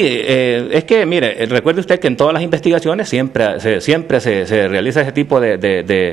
eh, es que, mire, recuerde usted que en todas las investigaciones siempre se, siempre se, se realiza ese tipo de, de de,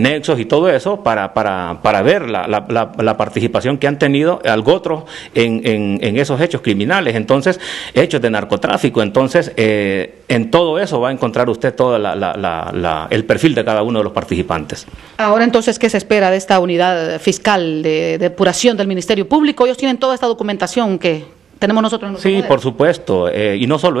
nexos y todo eso para, para, para ver la, la, participación que han tenido otros en, en, en, esos hechos criminales, entonces hechos de narcotráfico. Entonces, eh, en todo eso va a encontrar usted todo el perfil de cada uno de los participantes. Ahora entonces, ¿qué se espera de esta unidad fiscal de depuración del Ministerio Público? Ellos tienen toda esta documentación que tenemos nosotros. sí, por supuesto. Eh, y no solo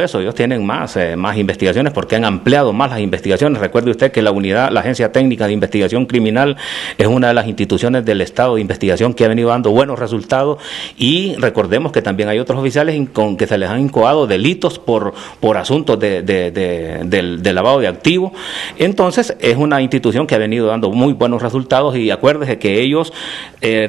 eso, ellos tienen más, eh, más investigaciones porque han ampliado más las investigaciones. Recuerde usted que la unidad, la Agencia Técnica de Investigación Criminal es una de las instituciones del Estado de investigación que ha venido dando buenos resultados y recordemos que también hay otros oficiales con que se les han incoado delitos por, por asuntos de, de, lavado de activos. Entonces, es una institución que ha venido dando muy buenos resultados y acuérdese que ellos eh,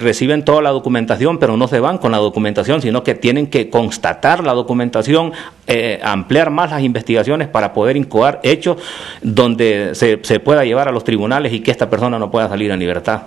reciben toda la documentación, pero no se van con la documentación, sino que tienen que constatar la documentación, eh, ampliar más las investigaciones para poder incoar hechos donde se, se pueda llevar a los tribunales y que esta persona no pueda salir en libertad.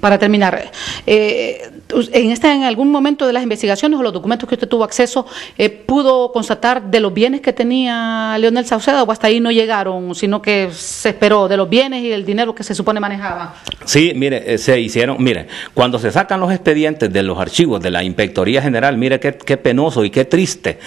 Para terminar, eh, en, en algún momento de las investigaciones o los documentos que usted tuvo acceso, eh, ¿pudo constatar de los bienes que tenía Leonel Sauceda o hasta ahí no llegaron, sino que se esperó de los bienes y el dinero que se supone manejaba? Sí, mire, eh, se hicieron, mire, cuando se sacan los expedientes de los archivos de la Inspectoría General, mire qué, qué penoso y qué triste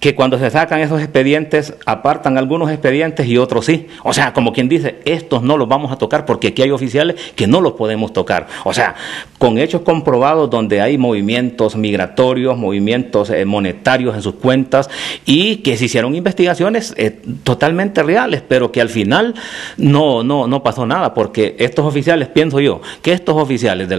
que cuando se sacan esos expedientes apartan algunos expedientes y otros sí. O sea, como quien dice, estos no los vamos a tocar porque aquí hay oficiales que no los podemos tocar. O sea, con hechos comprobados donde hay movimientos migratorios, movimientos eh, monetarios en sus cuentas y que se hicieron investigaciones eh, totalmente reales, pero que al final no, no, no pasó nada porque estos oficiales, pienso yo, que estos oficiales de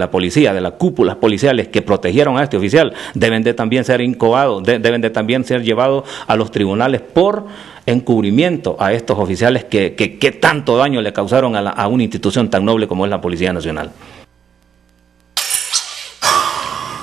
la policía, de las cúpulas policiales que protegieron a este oficial, deben de también ser incoados, deben de también ser llevados a los tribunales por encubrimiento a estos oficiales que, que, tanto daño le causaron a, a una institución tan noble como es la Policía Nacional.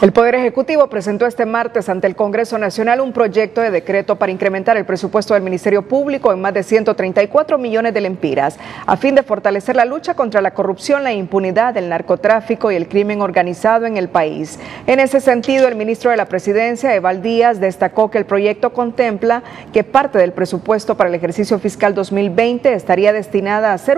El Poder Ejecutivo presentó este martes ante el Congreso Nacional un proyecto de decreto para incrementar el presupuesto del Ministerio Público en más de 134 millones de lempiras, a fin de fortalecer la lucha contra la corrupción, la impunidad, el narcotráfico y el crimen organizado en el país. En ese sentido, el ministro de la Presidencia, Eval Díaz, destacó que el proyecto contempla que parte del presupuesto para el ejercicio fiscal 2020 estaría destinada a ser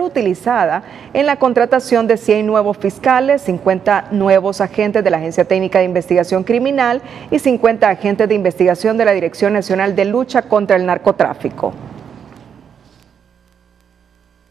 utilizada en la contratación de 100 nuevos fiscales, 50 nuevos agentes de la Agencia Técnica de Investigación Criminal y 50 agentes de investigación de la Dirección Nacional de Lucha contra el Narcotráfico.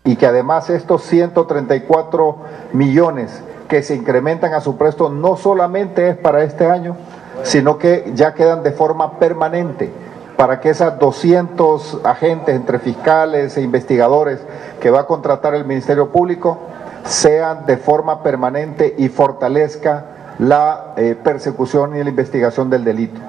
Y que además estos 134 millones que se incrementan a su presto no solamente es para este año, sino que ya quedan de forma permanente para que esas 200 agentes entre fiscales e investigadores que va a contratar el Ministerio Público sean de forma permanente y fortalezca la eh, persecución y la investigación del delito.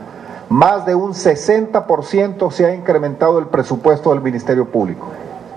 Más de un 60% se ha incrementado el presupuesto del Ministerio Público.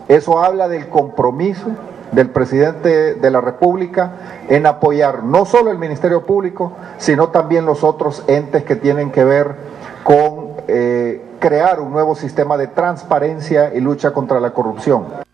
Eso habla del compromiso del presidente de la República en apoyar no solo el Ministerio Público, sino también los otros entes que tienen que ver con eh, crear un nuevo sistema de transparencia y lucha contra la corrupción.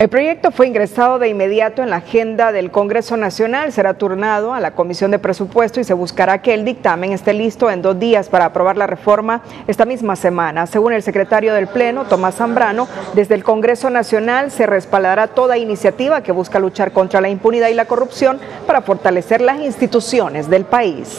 El proyecto fue ingresado de inmediato en la agenda del Congreso Nacional, será turnado a la Comisión de Presupuesto y se buscará que el dictamen esté listo en dos días para aprobar la reforma esta misma semana. Según el secretario del Pleno, Tomás Zambrano, desde el Congreso Nacional se respaldará toda iniciativa que busca luchar contra la impunidad y la corrupción para fortalecer las instituciones del país.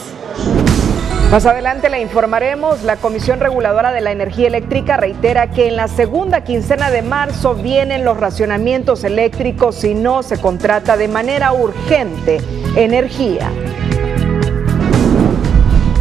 Más adelante le informaremos, la Comisión Reguladora de la Energía Eléctrica reitera que en la segunda quincena de marzo vienen los racionamientos eléctricos si no se contrata de manera urgente energía.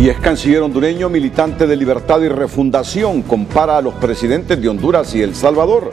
Y es canciller hondureño, militante de libertad y refundación, compara a los presidentes de Honduras y El Salvador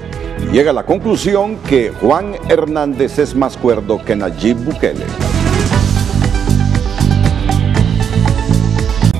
y llega a la conclusión que Juan Hernández es más cuerdo que Nayib Bukele.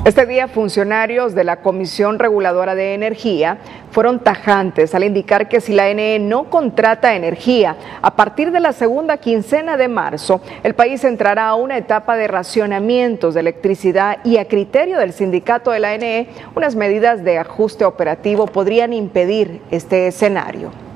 Este día funcionarios de la Comisión Reguladora de Energía fueron tajantes al indicar que si la NE no contrata energía a partir de la segunda quincena de marzo, el país entrará a una etapa de racionamientos de electricidad y a criterio del sindicato de la NE, unas medidas de ajuste operativo podrían impedir este escenario.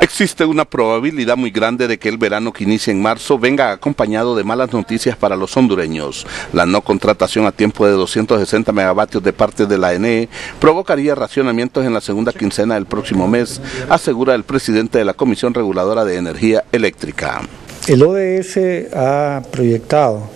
Existe una probabilidad muy grande de que el verano que inicia en marzo venga acompañado de malas noticias para los hondureños. La no contratación a tiempo de 260 megavatios de parte de la ENE provocaría racionamientos en la segunda quincena del próximo mes, asegura el presidente de la Comisión Reguladora de Energía Eléctrica. El ODS ha proyectado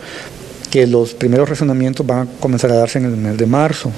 que los primeros razonamientos van a comenzar a darse en el mes de marzo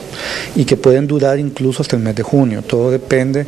y que pueden durar incluso hasta el mes de junio. Todo depende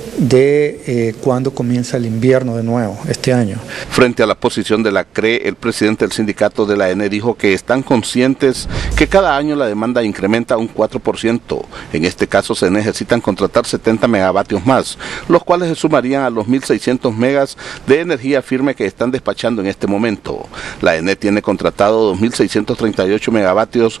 de eh, cuándo comienza el invierno de nuevo este año. Frente a la posición de la CRE, el presidente del sindicato de la ENE dijo que están conscientes que cada año la demanda incrementa un 4%. En este caso se necesitan contratar 70 megavatios más, los cuales se sumarían a los 1.600 megas de energía firme que están despachando en este momento. La ENE tiene contratado 2.638 megavatios,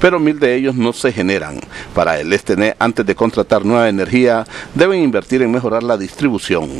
pero mil de ellos no se generan. Para el ESTENE, antes de contratar nueva energía, deben invertir en mejorar la distribución.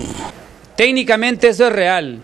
Técnicamente eso es real,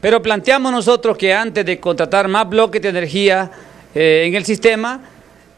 pero planteamos nosotros que antes de contratar más bloques de energía eh, en el sistema,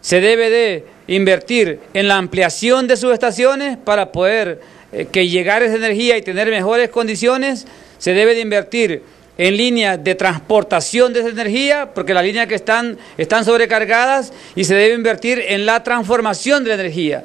se debe de invertir en la ampliación de subestaciones para poder eh, que llegar esa energía y tener mejores condiciones, se debe de invertir en líneas de transportación de esa energía, porque las líneas que están, están sobrecargadas y se debe invertir en la transformación de la energía.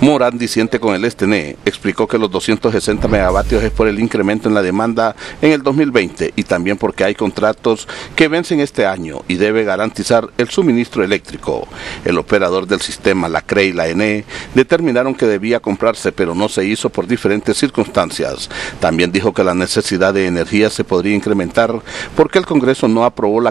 Morán, disiente con el STNE, explicó que los 260 megavatios es por el incremento en la demanda en el 2020 y también porque hay contratos que vencen este año y debe garantizar el suministro eléctrico. El operador del sistema, la CRE y la ENE, determinaron que debía comprarse, pero no se hizo por diferentes circunstancias. También dijo que la necesidad de energía se podría incrementar porque el Congreso no aprobó la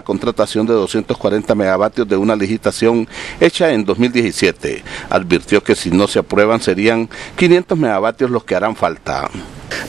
contratación de 240 megavatios de una licitación hecha en 2017. Advirtió que si no se serían 500 megavatios los que harán falta.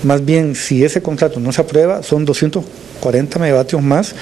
Más bien, si ese contrato no se aprueba, son 240 megavatios más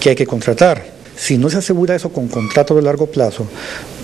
que hay que contratar. Si no se asegura eso con contrato de largo plazo,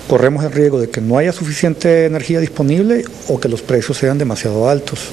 corremos el riesgo de que no haya suficiente energía disponible o que los precios sean demasiado altos.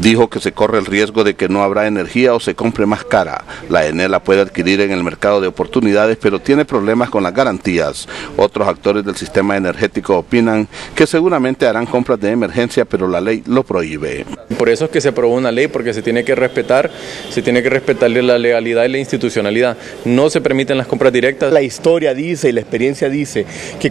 Dijo que se corre el riesgo de que no habrá energía o se compre más cara. La ENE la puede adquirir en el mercado de oportunidades, pero tiene problemas con las garantías. Otros actores del sistema energético opinan que seguramente harán compras de emergencia, pero la ley lo prohíbe. Por eso es que se aprobó una ley, porque se tiene que respetar, se tiene que respetarle la legalidad y la institucionalidad. No se permiten las compras directas. La historia dice y la experiencia dice que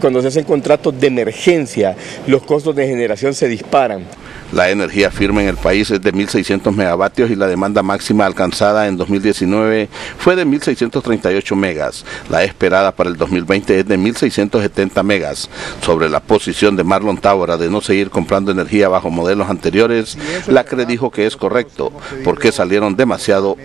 cuando se hacen contratos de emergencia, los costos de generación se disparan. La energía firme en el país es de 1.600 megavatios y la demanda máxima alcanzada en 2019 fue de 1.638 megas. La esperada para el 2020 es de 1.670 megas. Sobre la posición de Marlon Tábora de no seguir comprando energía bajo modelos anteriores, la CRE dijo que es correcto porque salieron demasiado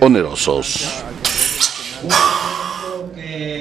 onerosos.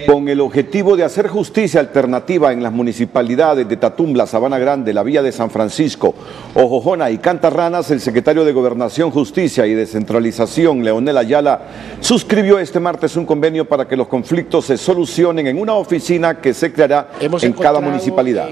Con el objetivo de hacer justicia alternativa en las municipalidades de Tatumbla, Sabana Grande, la Villa de San Francisco, Ojojona y Cantarranas, el secretario de Gobernación, Justicia y Descentralización, Leonel Ayala, suscribió este martes un convenio para que los conflictos se solucionen en una oficina que se creará en cada municipalidad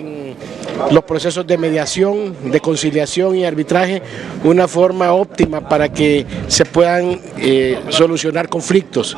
los procesos de mediación, de conciliación y arbitraje una forma óptima para que se puedan eh, solucionar conflictos.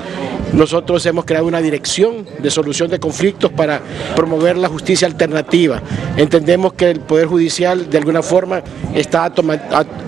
Nosotros hemos creado una dirección de solución de conflictos para promover la justicia alternativa. Entendemos que el Poder Judicial de alguna forma está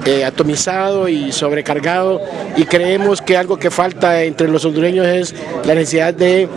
eh, atomizado y sobrecargado y creemos que algo que falta entre los hondureños es la necesidad de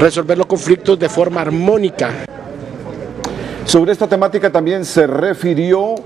resolver los conflictos de forma armónica. Sobre esta temática también se refirió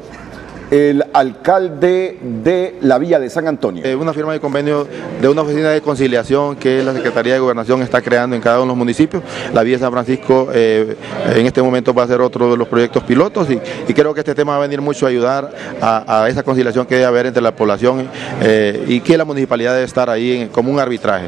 el alcalde de la Villa de San Antonio. Eh, una firma de convenio de una oficina de conciliación que la Secretaría de Gobernación está creando en cada uno de los municipios. La Villa de San Francisco eh, en este momento va a ser otro de los proyectos pilotos y, creo que este tema va a venir mucho a ayudar a, esa conciliación que debe haber entre la población eh, y que la municipalidad debe estar ahí como un arbitraje.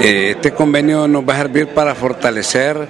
este convenio nos va a servir para fortalecer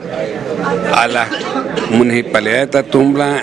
a la municipalidad de Tatumbla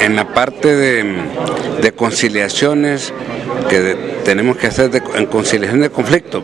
en la parte de, conciliaciones que tenemos que hacer en conciliación de conflictos.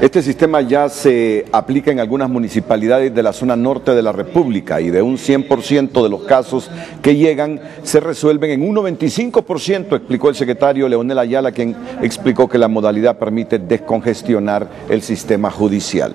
Este sistema ya se aplica en algunas municipalidades de la zona norte de la República y de un 100% de los casos que llegan se resuelven en un 95%, explicó el secretario Leonel Ayala, quien explicó que la modalidad permite descongestionar el sistema judicial.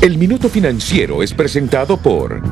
El Minuto Financiero es presentado por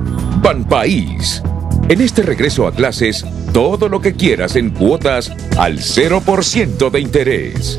Banpaís. En este regreso a clases, todo lo que quieras en cuotas al 0% de interés.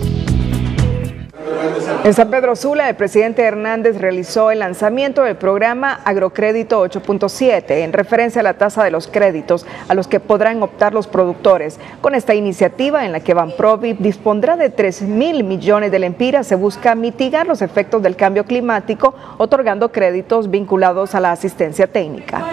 En San Pedro Sula, el presidente Hernández realizó el lanzamiento del programa Agrocrédito 8.7 en referencia a la tasa de los créditos a los que podrán optar los productores. Con esta iniciativa en la que Banprovi dispondrá de 3 mil millones de lempiras, se busca mitigar los efectos del cambio climático, otorgando créditos vinculados a la asistencia técnica.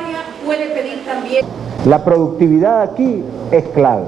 La productividad aquí es clave.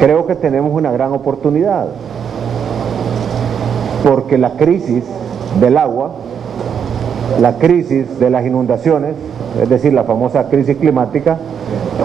Creo que tenemos una gran oportunidad porque la crisis del agua, la crisis de las inundaciones, es decir, la famosa crisis climática,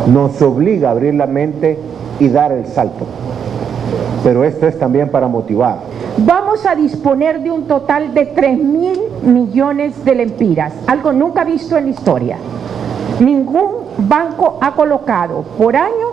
nos obliga a abrir la mente y dar el salto. Pero esto es también para motivar. Vamos a disponer de un total de 3 mil millones de lempiras, algo nunca visto en la historia. Ningún banco ha colocado por año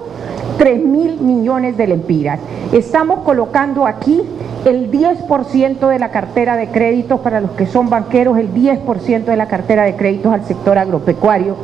3 mil millones de lempiras. Estamos colocando aquí el 10% de la cartera de créditos para los que son banqueros, el 10% de la cartera de créditos al sector agropecuario,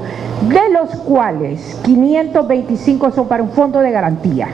de los cuales 525 son para un fondo de garantía.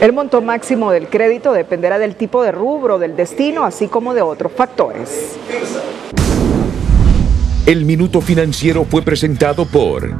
El monto máximo del crédito dependerá del tipo de rubro, del destino, así como de otros factores. El minuto financiero fue presentado por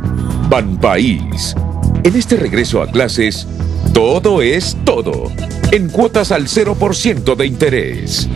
Banpaís. En este regreso a clases, todo es todo en cuotas al 0% de interés.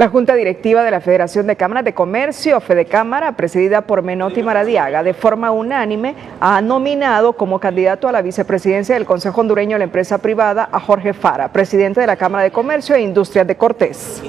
La Junta Directiva de la Federación de Cámaras de Comercio, Fedecámara, presidida por Menotti Maradiaga, de forma unánime ha nominado como candidato a la vicepresidencia del Consejo Hondureño de la Empresa Privada a Jorge Fara, presidente de la Cámara de Comercio e Industrias de Cortés.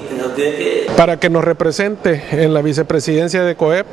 Para que nos represente en la vicepresidencia de COEP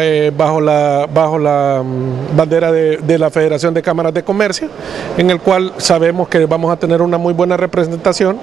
eh, bajo la, mm, bandera de, la Federación de Cámaras de Comercio, en el cual sabemos que vamos a tener una muy buena representación,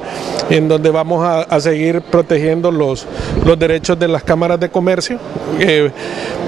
en donde vamos a seguir protegiendo los, derechos de las cámaras de comercio, eh,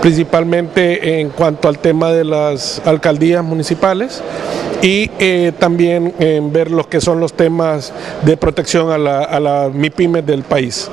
principalmente en cuanto al tema de las alcaldías municipales y eh, también en ver los que son los temas de protección a la, a la MIPIMES del país.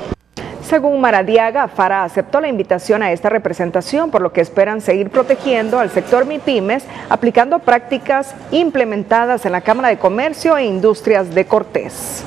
Según Maradiaga, Fara aceptó la invitación a esta representación, por lo que esperan seguir protegiendo al sector MIPIMES, aplicando prácticas implementadas en la Cámara de Comercio e Industrias de Cortés.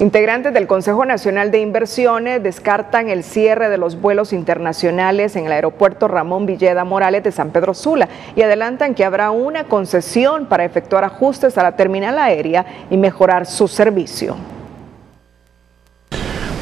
Integrantes del Consejo Nacional de Inversiones descartan el cierre de los vuelos internacionales en el aeropuerto Ramón Villeda Morales de San Pedro Sula y adelantan que habrá una concesión para efectuar ajustes a la terminal aérea y mejorar su servicio.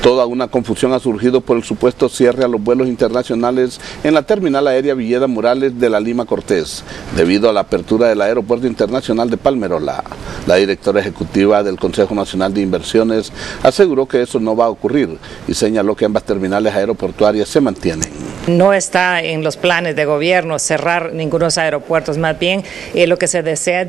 Toda una confusión ha surgido por el supuesto cierre a los vuelos internacionales en la terminal aérea Villeda Morales de la Lima Cortés, debido a la apertura del Aeropuerto Internacional de Palmerola. La directora ejecutiva del Consejo Nacional de Inversiones aseguró que eso no va a ocurrir y señaló que ambas terminales aeroportuarias se mantienen. No está en los planes de gobierno cerrar ninguno de los aeropuertos, más bien eh, lo que se desea es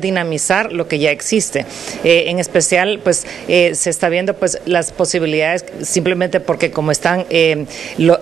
dinamizar lo que ya existe. Eh, en especial, pues eh, se está viendo pues las posibilidades simplemente porque como están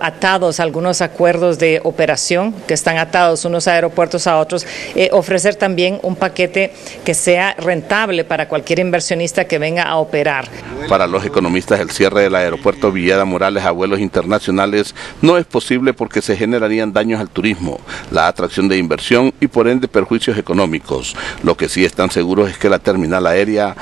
atados algunos acuerdos de operación, que están atados unos aeropuertos a otros, ofrecer también un paquete que sea rentable para cualquier inversionista que venga a operar. Para los economistas, el cierre del aeropuerto Villada Morales a vuelos internacionales no es posible porque se generarían daños al turismo, la atracción de inversión y por ende perjuicios económicos. Lo que sí están seguros es que la terminal aérea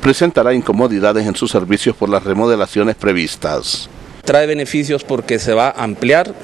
presentará incomodidades en sus servicios por las remodelaciones previstas trae beneficios porque se va a ampliar,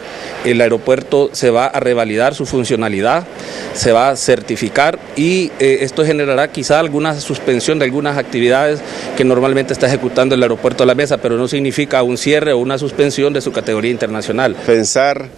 el aeropuerto se va a revalidar su funcionalidad, se va a certificar y eh, esto generará quizá alguna suspensión de algunas actividades que normalmente está ejecutando el aeropuerto de la mesa, pero no significa un cierre o una suspensión de su categoría internacional. Pensar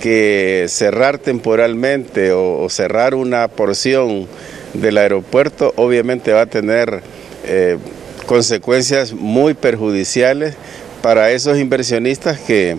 que cerrar temporalmente o, cerrar una porción del aeropuerto obviamente va a tener eh, consecuencias muy perjudiciales para esos inversionistas que,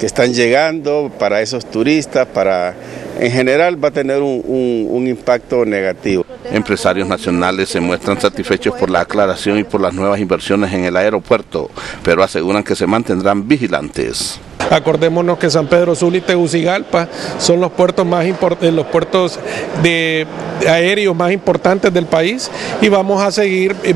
están llegando, para esos turistas, para en general va a tener un, impacto negativo. Empresarios nacionales se muestran satisfechos por la aclaración y por las nuevas inversiones en el aeropuerto, pero aseguran que se mantendrán vigilantes. Acordémonos que San Pedro Sula y Tegucigalpa son los puertos más eh, los puertos de aéreos más importantes del país y vamos a seguir eh,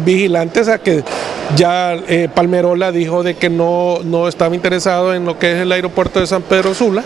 vigilantes a que ya eh, Palmerola dijo de que no, no estaba interesado en lo que es el aeropuerto de San Pedro Sula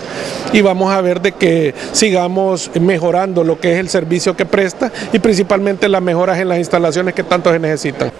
y vamos a ver de que sigamos mejorando lo que es el servicio que presta y principalmente las mejoras en las instalaciones que tanto se necesitan.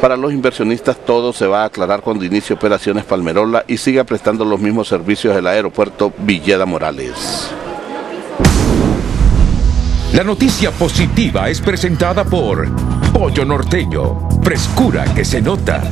Para los inversionistas todo se va a aclarar cuando inicie operaciones Palmerola y siga prestando los mismos servicios del aeropuerto Villeda Morales. La noticia positiva es presentada por Pollo Norteño, frescura que se nota.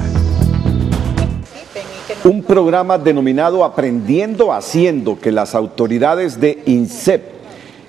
Un programa denominado Aprendiendo Haciendo que las autoridades de INSEP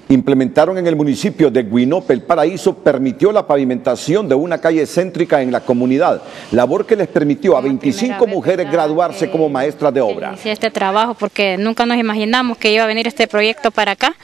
implementaron en el municipio de Guinope, el Paraíso, permitió la pavimentación de una calle céntrica en la comunidad, labor que les permitió a 25 mujeres graduarse como maestras de obra. Este trabajo porque nunca nos imaginamos que iba a venir este proyecto para acá,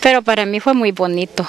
pero para mí fue muy bonito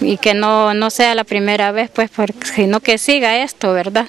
y que no, no sea la primera vez, pues, sino que siga esto, ¿verdad?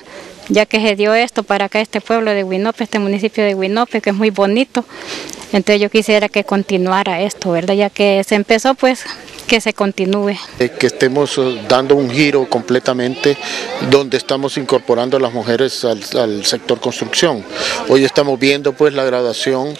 Ya que se dio esto para acá, este pueblo de Guinope, este municipio de Guinope, que es muy bonito. Entonces yo quisiera que continuara esto, ¿verdad? Ya que se empezó, pues que se continúe. Que estemos eh, dando un giro completamente donde estamos incorporando a las mujeres al, sector construcción. Hoy estamos viendo pues la graduación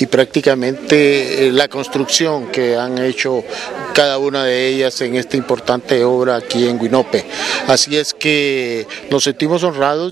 y prácticamente eh, la construcción que han hecho cada una de ellas en esta importante obra aquí en Guinope. Así es que nos sentimos honrados.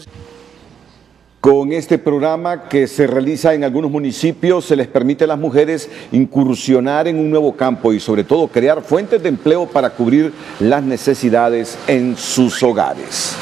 Con este programa que se realiza en algunos municipios se les permite a las mujeres incursionar en un nuevo campo y sobre todo crear fuentes de empleo para cubrir las necesidades en sus hogares.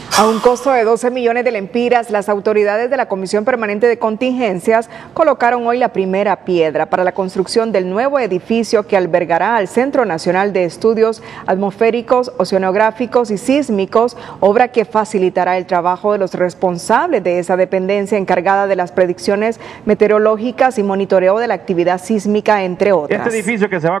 A un costo de 12 millones de lempiras, las autoridades de la Comisión Permanente de Contingencias colocaron hoy la primera piedra para la construcción del nuevo edificio que albergará al Centro Nacional de Estudios Atmosféricos, Oceanográficos y Sísmicos, obra que facilitará el trabajo de los responsables de esa dependencia encargada de las predicciones meteorológicas y monitoreo de la actividad sísmica, entre otras. Este edificio que se va a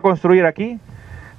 construir aquí,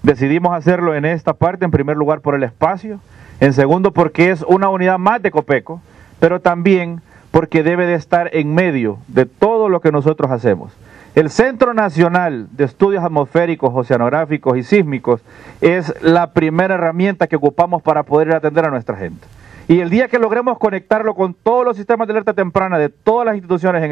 decidimos hacerlo en esta parte, en primer lugar por el espacio, en segundo, porque es una unidad más de Copeco, pero también porque debe de estar en medio de todo lo que nosotros hacemos. El Centro Nacional de Estudios Atmosféricos, Oceanográficos y Sísmicos es la primera herramienta que ocupamos para poder atender a nuestra gente. Y el día que logremos conectarlo con todos los sistemas de alerta temprana de todas las instituciones en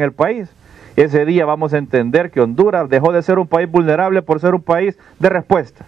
el país, ese día vamos a entender que Honduras dejó de ser un país vulnerable por ser un país de respuesta.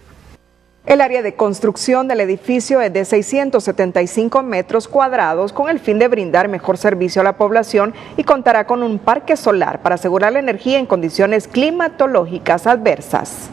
El área de construcción del edificio es de 675 metros cuadrados con el fin de brindar mejor servicio a la población y contará con un parque solar para asegurar la energía en condiciones climatológicas adversas.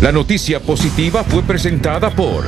La noticia positiva fue presentada por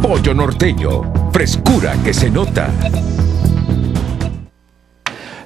Pollo Norteño, frescura que se nota.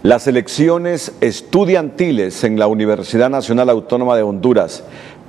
Las elecciones estudiantiles en la Universidad Nacional Autónoma de Honduras,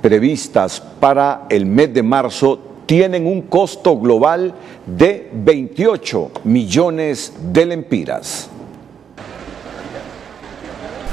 previstas para el mes de marzo, tienen un costo global de 28 millones de lempiras.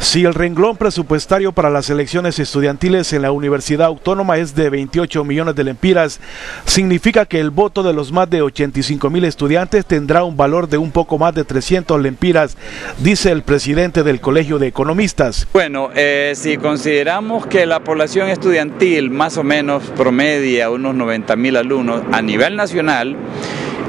Si el renglón presupuestario para las elecciones estudiantiles en la Universidad Autónoma es de 28 millones de lempiras, significa que el voto de los más de 85 mil estudiantes tendrá un valor de un poco más de 300 lempiras, dice el presidente del Colegio de Economistas. Bueno, eh, si consideramos que la población estudiantil más o menos promedia unos 90 mil alumnos a nivel nacional,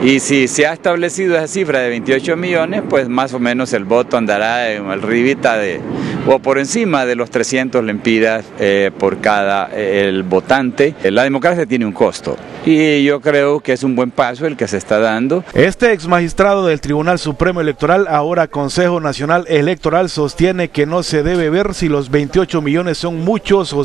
y si se ha establecido esa cifra de 28 millones, pues más o menos el voto andará en el ribita de, o por encima de los 300 lempiras eh, por cada eh, el votante. La democracia tiene un costo y yo creo que es un buen paso el que se está dando. Este ex magistrado del Tribunal Supremo Electoral, ahora Consejo Nacional Electoral, sostiene que no se debe ver si los 28 millones son muchos o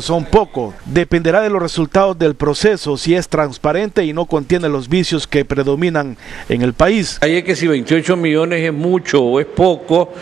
son pocos. Dependerá de los resultados del proceso, si es transparente y no contiene los vicios que predominan en el país. Ahí que si 28 millones es mucho o es poco,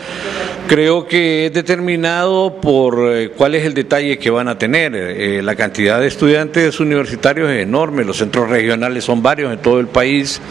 creo que es determinado por eh, cuál es el detalle que van a tener. Eh, la cantidad de estudiantes universitarios es enorme, los centros regionales son varios en todo el país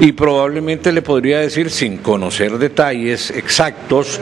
y probablemente le podría decir, sin conocer detalles exactos,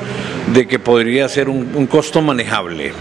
de que podría ser un, costo manejable.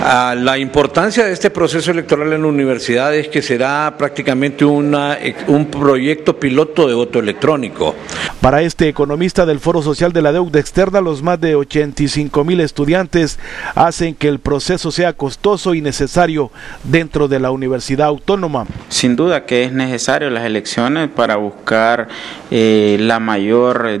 Ah, la importancia de este proceso electoral en la universidad es que será prácticamente una, un proyecto piloto de voto electrónico. Para este economista del Foro Social de la Deuda Externa, los más de 85 mil estudiantes hacen que el proceso sea costoso y necesario dentro de la Universidad Autónoma. Sin duda que es necesario las elecciones para buscar eh, la mayor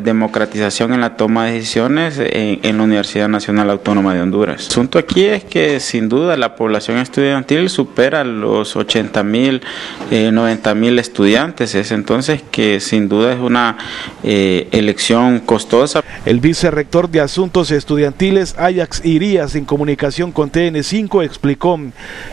democratización en la toma de decisiones en, la Universidad Nacional Autónoma de Honduras. El asunto aquí es que sin duda la población estudiantil supera los 80 mil, 90 eh, mil estudiantes, es entonces que sin duda es una eh, elección costosa. El vicerrector de Asuntos Estudiantiles, Ajax Irías, en comunicación con TN5, explicó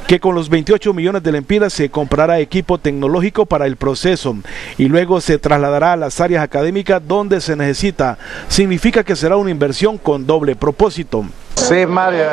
que con los 28 millones de lempiras se comprará equipo tecnológico para el proceso y luego se trasladará a las áreas académicas donde se necesita. Significa que será una inversión con doble propósito. Sí, Mario,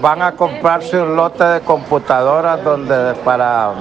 van a comprarse un lote de computadoras donde para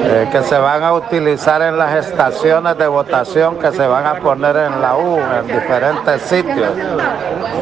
eh, que se van a utilizar en las estaciones de votación que se van a poner en la U, en diferentes sitios.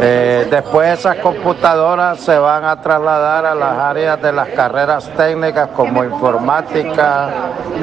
Eh, después esas computadoras se van a trasladar a las áreas de las carreras técnicas como informática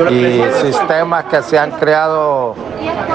y sistemas que se han creado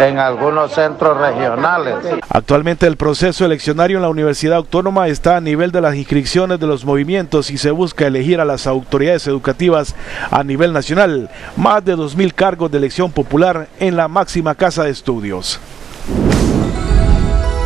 en algunos centros regionales. Actualmente el proceso eleccionario en la Universidad Autónoma está nivel de las inscripciones de los movimientos y se busca elegir a las autoridades educativas a nivel nacional. Más de 2.000 cargos de elección popular en la máxima casa de estudios.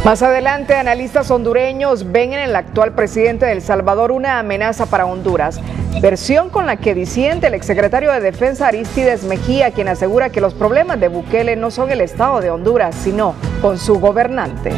Más adelante, analistas hondureños ven en el actual presidente de El Salvador una amenaza para Honduras. Versión con la que disiente el exsecretario de Defensa Aristides Mejía, quien asegura que los problemas de Bukele no son el Estado de Honduras, sino con su gobernante.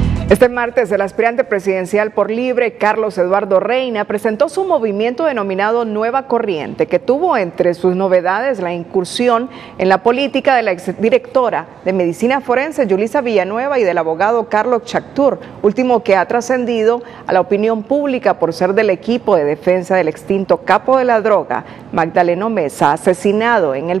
Este martes, el aspirante presidencial por libre, Carlos Eduardo Reina, presentó su movimiento denominado Nueva Corriente, que tuvo entre sus novedades la incursión en la política de la exdirectora de Medicina Forense, Yulisa Villanueva, y del abogado Carlos Chactur, último que ha trascendido a la opinión pública por ser del equipo de defensa del extinto capo de la droga, Magdaleno Mesa, asesinado en El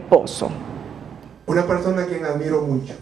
Pozo. Una persona a quien admiro mucho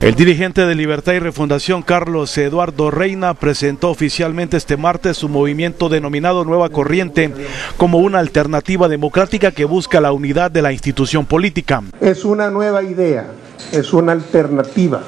el dirigente de Libertad y Refundación, Carlos Eduardo Reina, presentó oficialmente este martes su movimiento denominado Nueva Corriente como una alternativa democrática que busca la unidad de la institución política. Es una nueva idea, es una alternativa,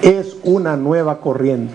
es una nueva corriente.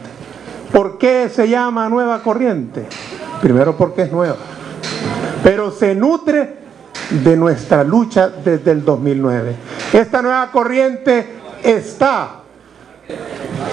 ¿Por qué se llama nueva corriente? Primero porque es nueva, pero se nutre de nuestra lucha desde el 2009. Esta nueva corriente está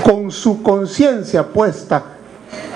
con su conciencia puesta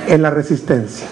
en la resistencia,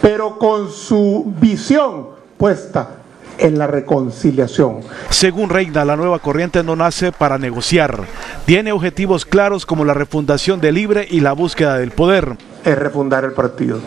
pero con su visión puesta en la reconciliación. Según Reina, la nueva corriente no nace para negociar. Tiene objetivos claros como la refundación de Libre y la búsqueda del poder. Es refundar el partido.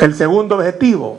El segundo objetivo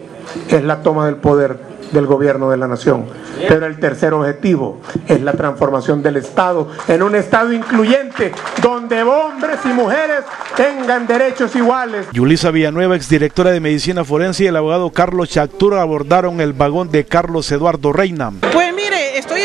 es la toma del poder del gobierno de la nación. Pero el tercer objetivo es la transformación del Estado en un Estado incluyente donde hombres y mujeres tengan derechos iguales. Yulisa Villanueva, exdirectora de Medicina Forense y el abogado Carlos Chactura abordaron el vagón de Carlos Eduardo Reina. Pues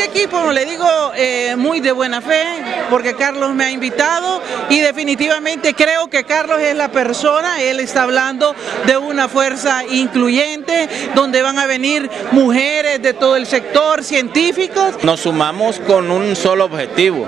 aquí, como le digo, eh, muy de buena fe, porque Carlos me ha invitado y definitivamente creo que Carlos es la persona, él está hablando de una fuerza incluyente, donde van a venir mujeres de todo el sector, científicos. Nos sumamos con un solo objetivo,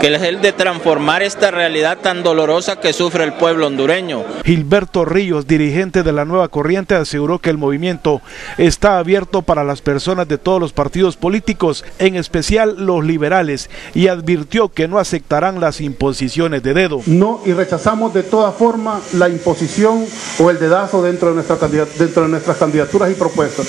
que es el de transformar esta realidad tan dolorosa que sufre el pueblo hondureño. Gilberto Ríos, dirigente de la nueva corriente, aseguró que el movimiento está abierto para las personas de todos los partidos políticos, en especial los liberales, y advirtió que no aceptarán las imposiciones de dedo. No, y rechazamos de toda forma la imposición o el dedazo dentro de, nuestra dentro de nuestras candidaturas y propuestas.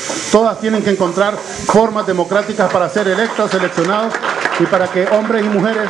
Todas tienen que encontrar formas democráticas para ser electas, seleccionados y para que hombres y mujeres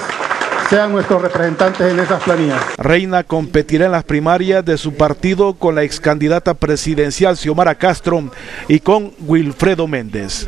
sean nuestros representantes en esas planillas. Reina competirá en las primarias de su partido con la ex candidata presidencial Xiomara Castro y con Wilfredo Méndez.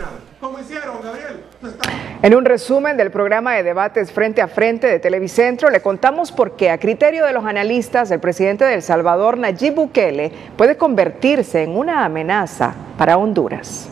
En un resumen del programa de debates frente a frente de Televicentro, le contamos por qué, a criterio de los analistas, el presidente de El Salvador, Nayib Bukele, puede convertirse en una amenaza para Honduras.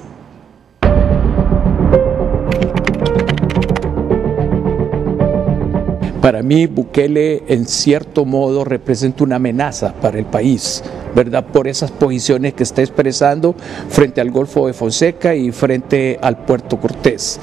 Para mí, Bukele en cierto modo representa una amenaza para el país, ¿verdad? Por esas posiciones que está expresando frente al Golfo de Fonseca y frente al Puerto Cortés.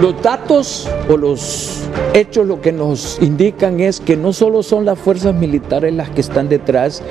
Los datos o los hechos lo que nos indican es que no solo son las fuerzas militares las que están detrás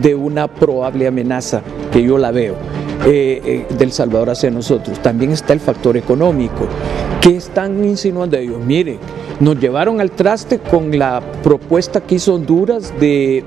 de una probable amenaza, que yo la veo, eh, eh, del Salvador hacia nosotros. También está el factor económico. ¿Qué están insinuando ellos? Miren, nos llevaron al traste con la propuesta que hizo Honduras de,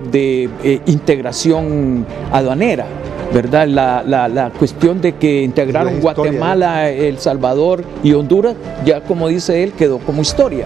eh, integración aduanera. ¿verdad? La, la, cuestión de que integraron Guatemala, El Salvador y Honduras, ya como dice él, quedó como historia.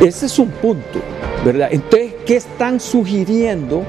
Ese es un punto, ¿verdad? Entonces, ¿qué están sugiriendo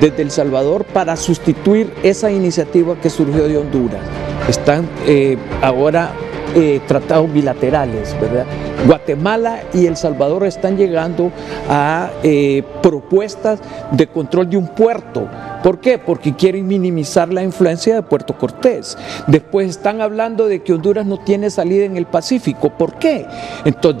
desde El Salvador para sustituir esa iniciativa que surgió de Honduras. Están eh, ahora eh, tratados bilaterales, ¿verdad? Guatemala y El Salvador están llegando a eh, propuestas de control de un puerto. ¿Por qué? Porque quieren minimizar la influencia de Puerto Cortés. Después están hablando de que Honduras no tiene salida en el Pacífico. ¿Por qué? Entonces,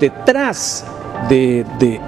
detrás de,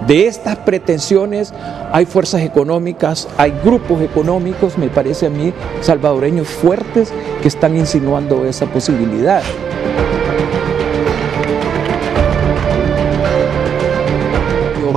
estas pretensiones hay fuerzas económicas, hay grupos económicos, me parece a mí, salvadoreños fuertes que están insinuando esa posibilidad.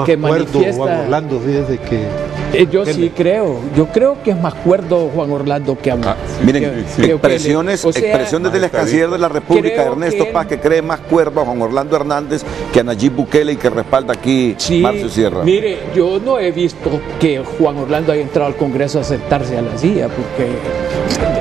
que manifiesta... Orlando, fíjese que eh, yo sí creo, yo creo que es más cuerdo Juan Orlando que a mí. Ah, miren, expresiones, expresiones del ex canciller de la República, Ernesto Paz, que cree más cuerdo a Juan Orlando Hernández que a Nayib Bukele y que respalda aquí Marcio Sierra. Mire, yo no he visto que Juan Orlando haya entrado al Congreso a sentarse a la silla, porque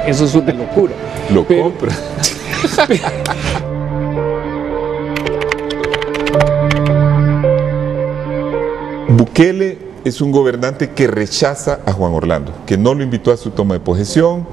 eso es una locura. Lo compra. Bukele es un gobernante que rechaza a Juan Orlando, que no lo invitó a su toma de posesión,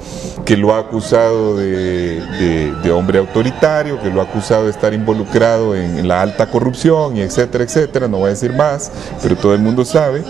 que lo ha acusado de, hombre autoritario, que lo ha acusado de estar involucrado en, la alta corrupción etcétera, etcétera, no voy a decir más, pero todo el mundo sabe.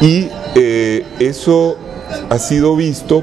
Y eh, eso ha sido visto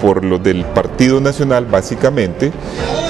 por los del Partido Nacional básicamente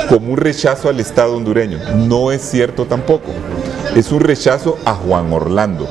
como un rechazo al Estado hondureño. No es cierto tampoco. Es un rechazo a Juan Orlando.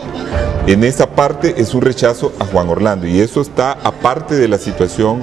En esa parte es un rechazo a Juan Orlando y eso está aparte de la situación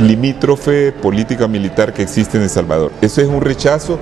limítrofe política militar que existe en El Salvador. Eso es un rechazo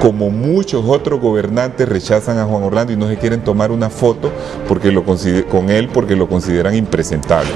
como muchos otros gobernantes rechazan a Juan Orlando y no se quieren tomar una foto porque lo con él porque lo consideran impresentable.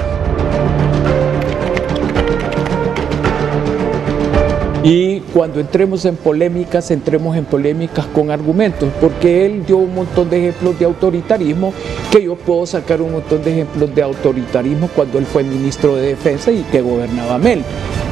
Y cuando entremos en polémicas, entremos en polémicas con argumentos, porque él dio un montón de ejemplos de autoritarismo, que yo puedo sacar un montón de ejemplos de autoritarismo cuando él fue ministro de Defensa y que gobernaba Mel.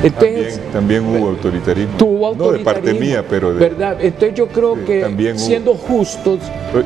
Entonces, también, hubo autoritarismo. Tuvo autoritarismo. No de parte mía, pero de, ¿Verdad? Entonces yo creo que siendo justos...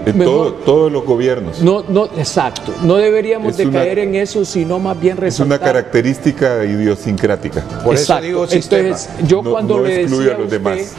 En todos los gobiernos. No, no, exacto. No deberíamos de caer en eso, sino más bien resaltar... Es una característica idiosincrática. Por eso digo Entonces, yo cuando le decía a los demás.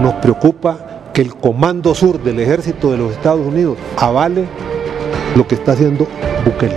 Nos preocupa que el Comando Sur del Ejército de los Estados Unidos avale lo que está haciendo Bukele.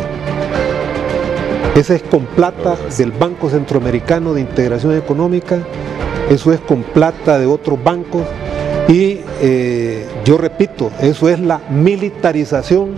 Ese es con plata del Banco Centroamericano de Integración Económica, eso es con plata de otros bancos y eh, yo repito, eso es la militarización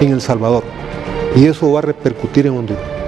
en El Salvador y eso va a repercutir en Honduras.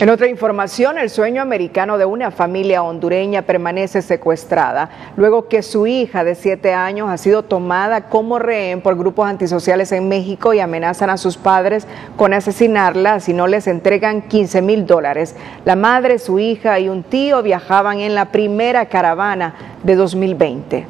En otra información, el sueño americano de una familia hondureña permanece secuestrada luego que su hija de siete años ha sido tomada como rehén por grupos antisociales en México y amenazan a sus padres con asesinarla si no les entregan 15 mil dólares. La madre, su hija y un tío viajaban en la primera caravana de 2020.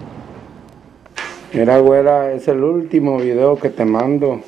Mira, güera, es el último video que te mando.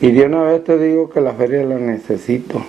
Y de una vez te digo que la feria la necesito.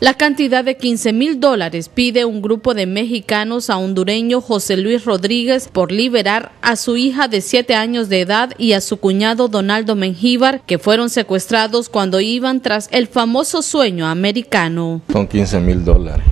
La cantidad de 15 mil dólares pide un grupo de mexicanos a hondureño José Luis Rodríguez por liberar a su hija de 7 años de edad y a su cuñado Donaldo Mengíbar, que fueron secuestrados cuando iban tras el famoso sueño americano. Son 15 mil dólares.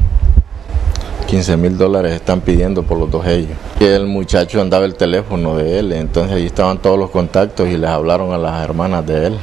15 mil dólares están pidiendo por los dos ellos. El muchacho andaba el teléfono de él, entonces ahí estaban todos los contactos y les hablaron a las hermanas de él,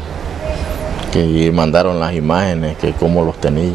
que mandaron las imágenes, que cómo los tenía.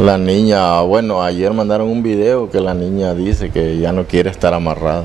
La niña, bueno, ayer mandaron un video que la niña dice que ya no quiere estar amarrada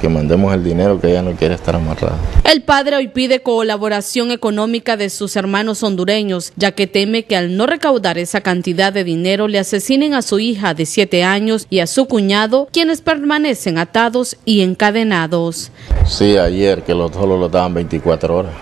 que mandemos el dinero que ella no quiere estar amarrada. El padre hoy pide colaboración económica de sus hermanos hondureños, ya que teme que al no recaudar esa cantidad de dinero le asesinen a su hija de 7 años y a su cuñado, quienes permanecen atados y encadenados. Sí, ayer que los, solo lo daban 24 horas.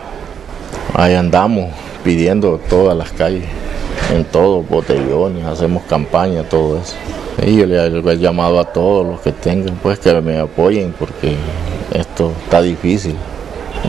Ahí andamos pidiendo todas las calles en todo, botellones, hacemos campaña, todo eso. Y yo le, he llamado a todos los que tengan, pues que me apoyen porque esto está difícil,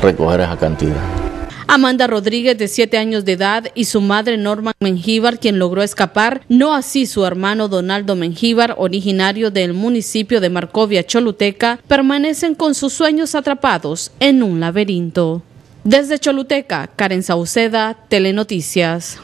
recoger esa cantidad. Amanda Rodríguez, de 7 años de edad, y su madre Norma Mengíbar, quien logró escapar, no así su hermano Donaldo Mengíbar, originario del municipio de Marcovia, Choluteca, permanecen con sus sueños atrapados en un laberinto. Desde Choluteca, Karen Sauceda, Telenoticias.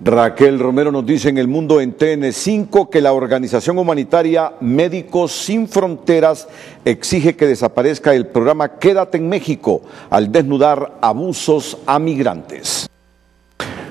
Raquel Romero nos dice en el mundo en TN5 que la organización humanitaria Médicos Sin Fronteras exige que desaparezca el programa Quédate en México al desnudar abusos a migrantes.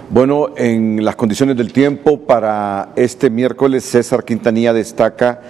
Bueno, en las condiciones del tiempo para este miércoles, César Quintanilla destaca,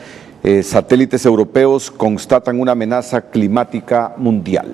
eh, satélites europeos constatan una amenaza climática mundial.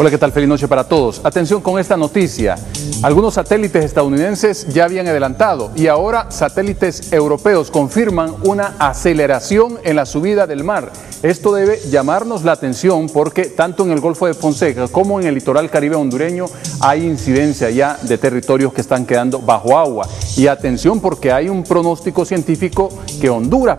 Hola, ¿qué tal? Feliz noche para todos. Atención con esta noticia. Algunos satélites estadounidenses ya habían adelantado y ahora satélites europeos confirman una aceleración en la subida del mar. Esto debe llamarnos la atención porque tanto en el Golfo de Fonseca como en el litoral caribe hondureño hay incidencia ya de territorios que están quedando bajo agua. Y atención porque hay un pronóstico científico que Honduras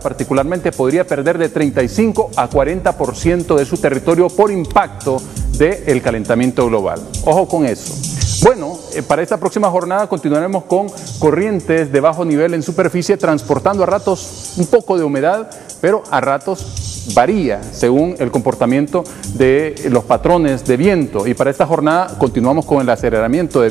particularmente podría perder de 35 a 40% de su territorio por impacto del calentamiento global. Ojo con eso. Bueno, eh, para esta próxima jornada continuaremos con corrientes de bajo nivel en superficie transportando a ratos un poco de humedad, pero a ratos varía según el comportamiento de los patrones de viento. Y para esta jornada continuamos con el aceleramiento de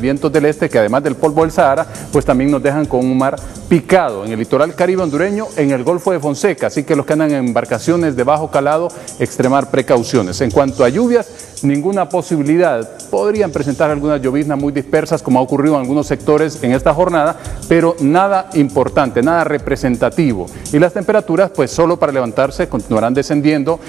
vientos del este que además del polvo del Sahara, pues también nos dejan con un mar picado en el litoral caribe hondureño, en el Golfo de Fonseca. Así que los que andan en embarcaciones de bajo calado, extremar precauciones. En cuanto a lluvias, ninguna posibilidad. Podrían presentar algunas lloviznas muy dispersas como ha ocurrido en algunos sectores en esta jornada, pero nada importante, nada representativo. Y las temperaturas, pues solo para levantarse, continuarán descendiendo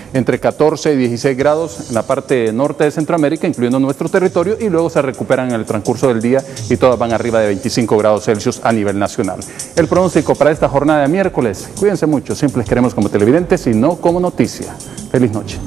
entre 14 y 16 grados en la parte norte de Centroamérica, incluyendo nuestro territorio, y luego se recuperan en el transcurso del día y todas van arriba de 25 grados Celsius a nivel nacional. El pronóstico para esta jornada de miércoles, cuídense mucho, simples queremos como televidentes y no como noticia. Feliz noche.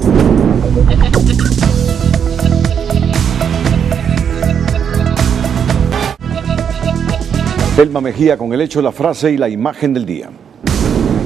Elma Mejía con el hecho, la frase y la imagen del día.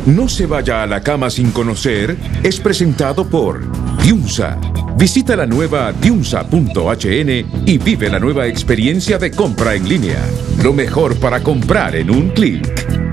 No se vaya a la cama sin conocer es presentado por Diunsa. Visita la nueva diunsa.hn y vive la nueva experiencia de compra en línea. Lo mejor para comprar en un clic.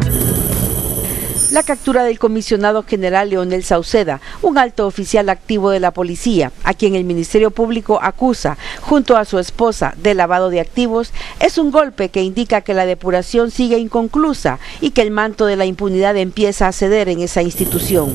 La captura del comisionado general Leonel Sauceda, un alto oficial activo de la policía, a quien el Ministerio Público acusa, junto a su esposa, de lavado de activos, es un golpe que indica que la depuración sigue inconclusa y que el manto de la impunidad empieza a ceder en esa institución.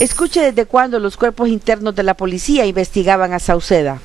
Escuche desde cuándo los cuerpos internos de la policía investigaban a Sauceda.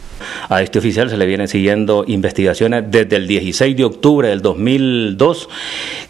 A este oficial se le vienen siguiendo investigaciones desde el 16 de octubre del 2002,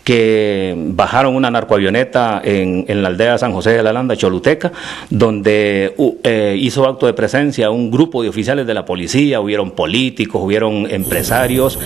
que bajaron una narcoavioneta en, la aldea San José de la Landa, Choluteca, donde eh, hizo acto de presencia un grupo de oficiales de la policía, hubieron políticos, hubieron empresarios.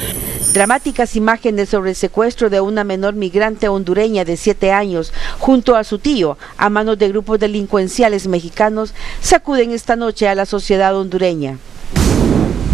Dramáticas imágenes sobre el secuestro de una menor migrante hondureña de siete años junto a su tío a manos de grupos delincuenciales mexicanos sacuden esta noche a la sociedad hondureña.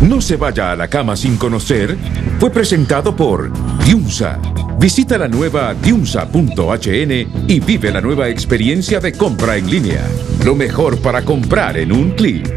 No se vaya a la cama sin conocer. Fue presentado por Diunsa. Visita la nueva diunsa.hn y vive la nueva experiencia de compra en línea. Lo mejor para comprar en un clic.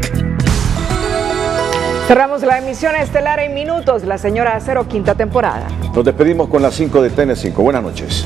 Cerramos la emisión estelar en minutos, la señora Acero, quinta temporada. Nos despedimos con las 5 de TN5. Buenas noches.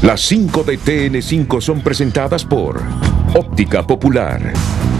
Las 5 de TN5 son presentadas por Óptica Popular,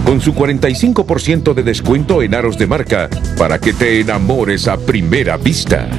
con su 45% de descuento en aros de marca para que te enamores a primera vista.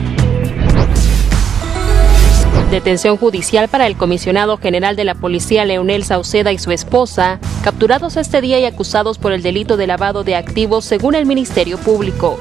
Detención judicial para el comisionado general de la policía Leonel Sauceda y su esposa, capturados este día y acusados por el delito de lavado de activos según el Ministerio Público.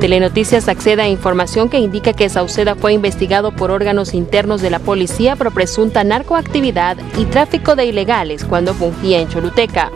Telenoticias accede a información que indica que Sauceda fue investigado por órganos internos de la policía por presunta narcoactividad y tráfico de ilegales cuando fungía en Choluteca.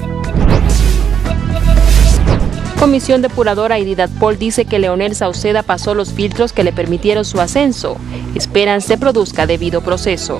Comisión Depuradora y Pol dice que Leonel Sauceda pasó los filtros que le permitieron su ascenso. Esperan se produzca debido proceso.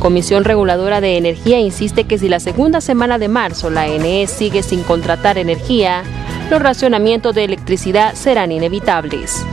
Comisión Reguladora de Energía insiste que si la segunda semana de marzo la ENE sigue sin contratar energía, los racionamientos de electricidad serán inevitables.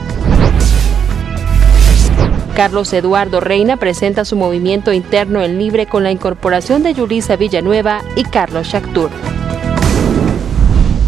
Carlos Eduardo Reina presenta su movimiento interno en libre con la incorporación de Yulisa Villanueva y Carlos Shaktur.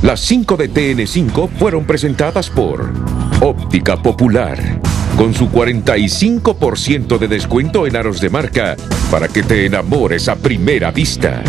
Las 5 de TN5 fueron presentadas por Óptica Popular, con su 45% de descuento en aros de marca para que te enamores a primera vista.